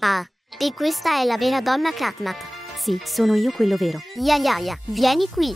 Ah, e questa è la vera donna Catnap. Sì, sono io quello vero. Yayaya, vieni qui.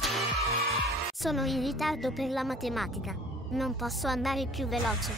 Sono in ritardo per la matematica. Non posso andare più veloce.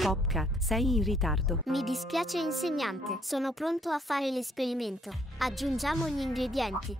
Popcat, sei in ritardo. Mi dispiace insegnante, sono pronto a fare l'esperimento. Aggiungiamo gli ingredienti.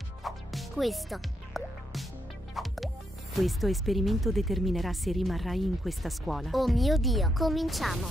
Questo. Questo esperimento determinerà se rimarrai in questa scuola. Oh mio Dio, cominciamo.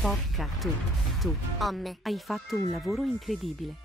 Popcat, tu, tu, Omme. hai fatto un lavoro incredibile.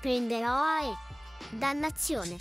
Prenderò a E. Dannazione.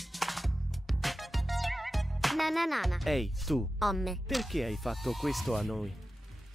Nananana. Ehi, tu, Omme. perché hai fatto questo a noi?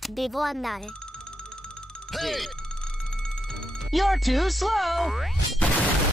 Devo andare. You're too slow.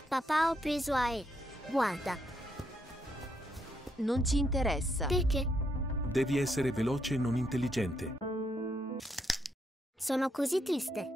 Papà ho preso a E. Guarda. Non ci interessa. Perché? Devi essere veloce e non intelligente. Sono così triste.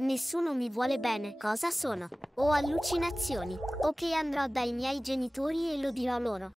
Nessuno mi vuole bene. Cosa sono? Ho allucinazioni. Ok, andrò dai miei genitori e lo dirò loro.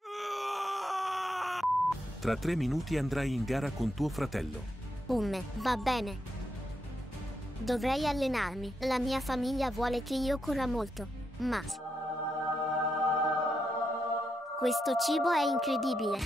Tra tre minuti andrai in gara con tuo fratello. Umme, va bene. Dovrei allenarmi. La mia famiglia vuole che io corra molto. Ma... Questo cibo è incredibile.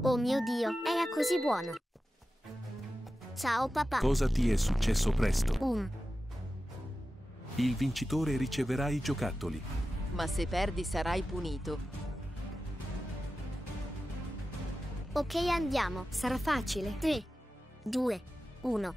Oh mio Dio, era così buono. Ciao papà. Cosa ti è successo presto? Um, Il vincitore riceverà i giocattoli. Ma se perdi sarai punito. ok andiamo. Sarà facile. 3, 2, 1.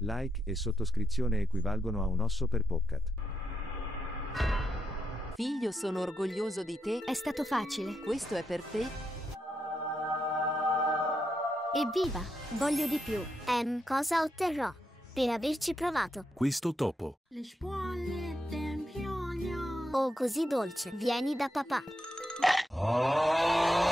Like e sottoscrizione equivalgono a un osso per Popcat. Figlio, sono orgoglioso di te. È stato facile. Questo è per te. Evviva! Voglio di più. Ehm, cosa otterrò? Per averci provato. Questo topo. Oh, così dolce. Vieni da papà.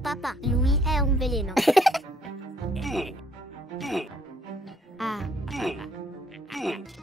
Papà, lui è un veleno. Ah,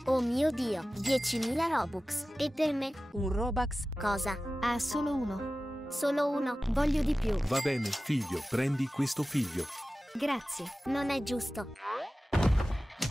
Oh mio dio, 10.000 Robux. E per me? Un Robux. Cosa? ha solo uno. Solo uno. Voglio di più. Va bene, figlio, prendi questo figlio. Grazie. Non è giusto.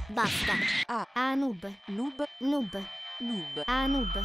Basta. Ah, Ah, noob. noob, Noob. noob. Ah, noob.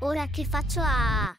Ora che faccio a...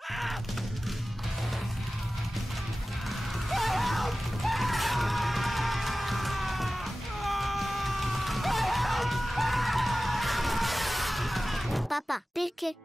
Papà, perché?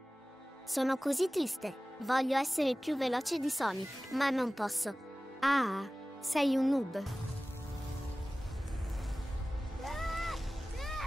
Sono così triste. Voglio essere più veloce di Sonic, ma non posso. Ah, sei un noob.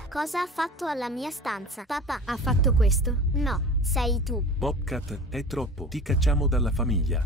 Cosa ha fatto alla mia stanza? Papà, Ha fatto questo? no, sei tu. Popcat, è troppo. Ti cacciamo dalla famiglia.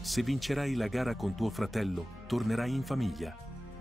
Se vincerai la gara con tuo fratello, tornerai in famiglia.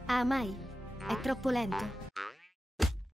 Ah, mai. È troppo lento.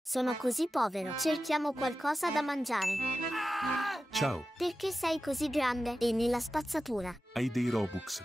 Sono così povero. Cerchiamo qualcosa da mangiare. Ciao, Perché sei così grande e nella spazzatura? hai dei Robux.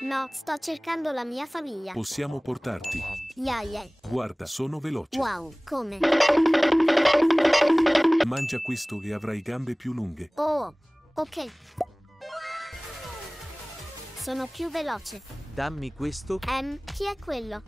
No, sto cercando la mia famiglia. Possiamo portarti. Yeah, yeah. Guarda, sono veloce. Wow, come? Mangia questo e avrai gambe più lunghe. Oh, ok. Sono più veloce. Dammi questo. Ehm, chi è quello?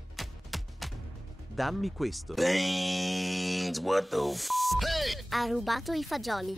Dammi questo. Beans, what the f hey! Ha rubato i fagioli.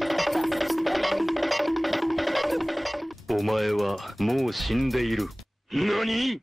Omae wa mou shindeiru. る。何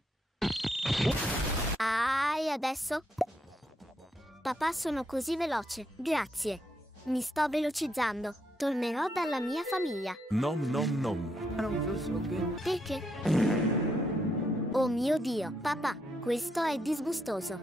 Ah, e adesso? Papà, sono così veloce. Grazie. Mi sto velocizzando. Tornerò dalla mia famiglia. Nom nom nom. Perché? Oh mio Dio, papà, questo è disgustoso.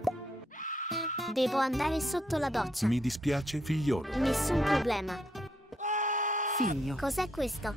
Devo andare sotto la doccia. Mi dispiace, figliolo. Nessun problema. Figlio, Cos'è questo?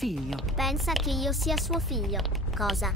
Figlio, Pensa che io sia suo figlio. Cosa?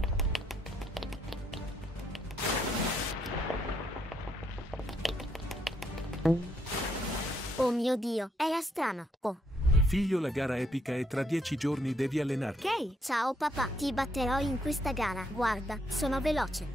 Oh mio Dio, era strano. Oh. Figlio, la gara epica è tra dieci giorni, devi allenarti. Ok. Ciao papà, ti batterò in questa gara. Guarda, sono veloce.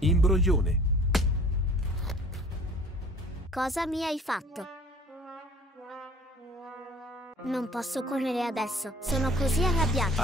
Imbroglione. Cosa mi hai fatto? Non posso correre adesso. Sono così arrabbiato.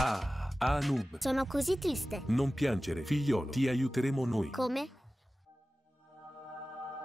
Ah, noob. Sono così triste. Non piangere, figliolo. Ti aiuteremo noi. Come?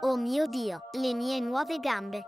Oh mio Dio, le mie nuove gambe.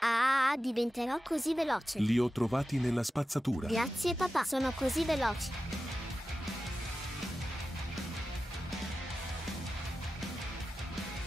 Ah, diventerò così veloce. Li ho trovati nella spazzatura. Grazie papà, sono così veloce.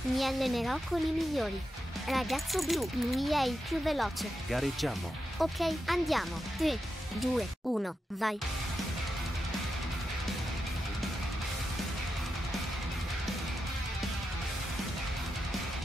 Mi allenerò con i migliori. Ragazzo blu, lui è il più veloce. Gareggiamo. Ok, andiamo. 3, 2, 1, vai.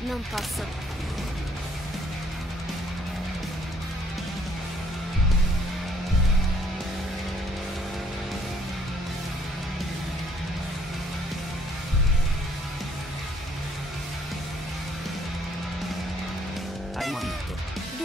Non posso.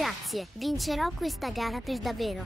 Grazie, vincerò questa gara per davvero.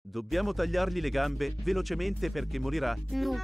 Dobbiamo tagliargli le gambe velocemente perché morirà. No.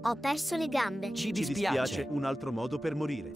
Ho perso le gambe. Ci Ci dispiace. dispiace un altro modo per morire.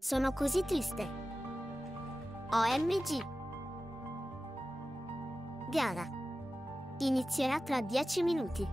Sono così triste. OMG. Gara. Inizierà tra 10 minuti.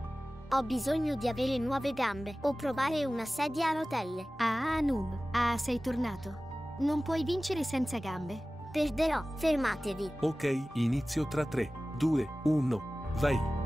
Ho bisogno di avere nuove gambe o provare una sedia a rotelle. Ah, noob. Ah, sei tornato. Non puoi vincere senza gambe. Perderò. Fermatevi. Ok, inizio tra 3, 2, 1, vai.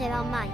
Vincerò mai.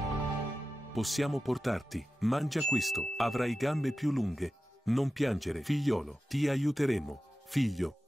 Possiamo portarti. Mangia questo. Avrai gambe più lunghe. Non piangere, figliolo. Ti aiuteremo, figlio.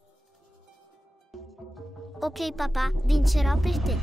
Ok papà, vincerò per te.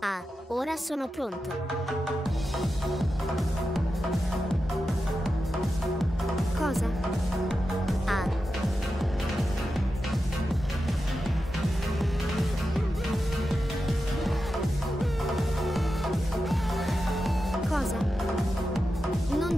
Ah, ora sono pronto. Cosa?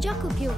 Gioco più.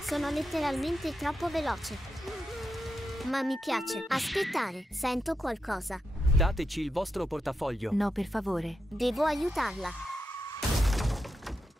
Sono letteralmente troppo veloce. Ma mi piace aspettare, sento qualcosa. Dateci il vostro portafoglio. No, per favore. Devo aiutarla.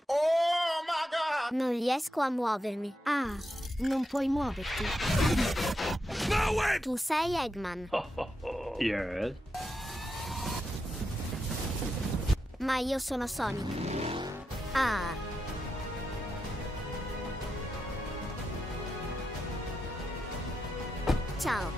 Oh my god! Non riesco a muovermi. Ah, non puoi muoverti. Tu sei Eggman, yes. Ma io sono Sonic. Ah. Ciao.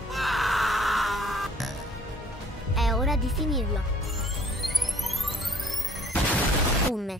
È ora di finirlo. Umme.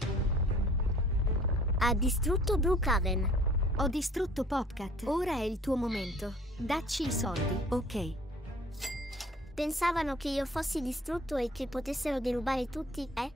Ha distrutto Brookhaven. Ho distrutto Popcat. Ora è il tuo momento. Dacci i soldi. Ok. Pensavano che io fossi distrutto e che potessero derubare tutti, eh?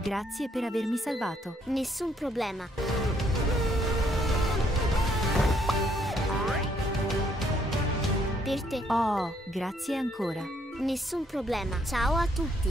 Grazie per avermi salvato. Nessun problema. Per te. Oh, grazie ancora. Nessun problema. Ciao a tutti.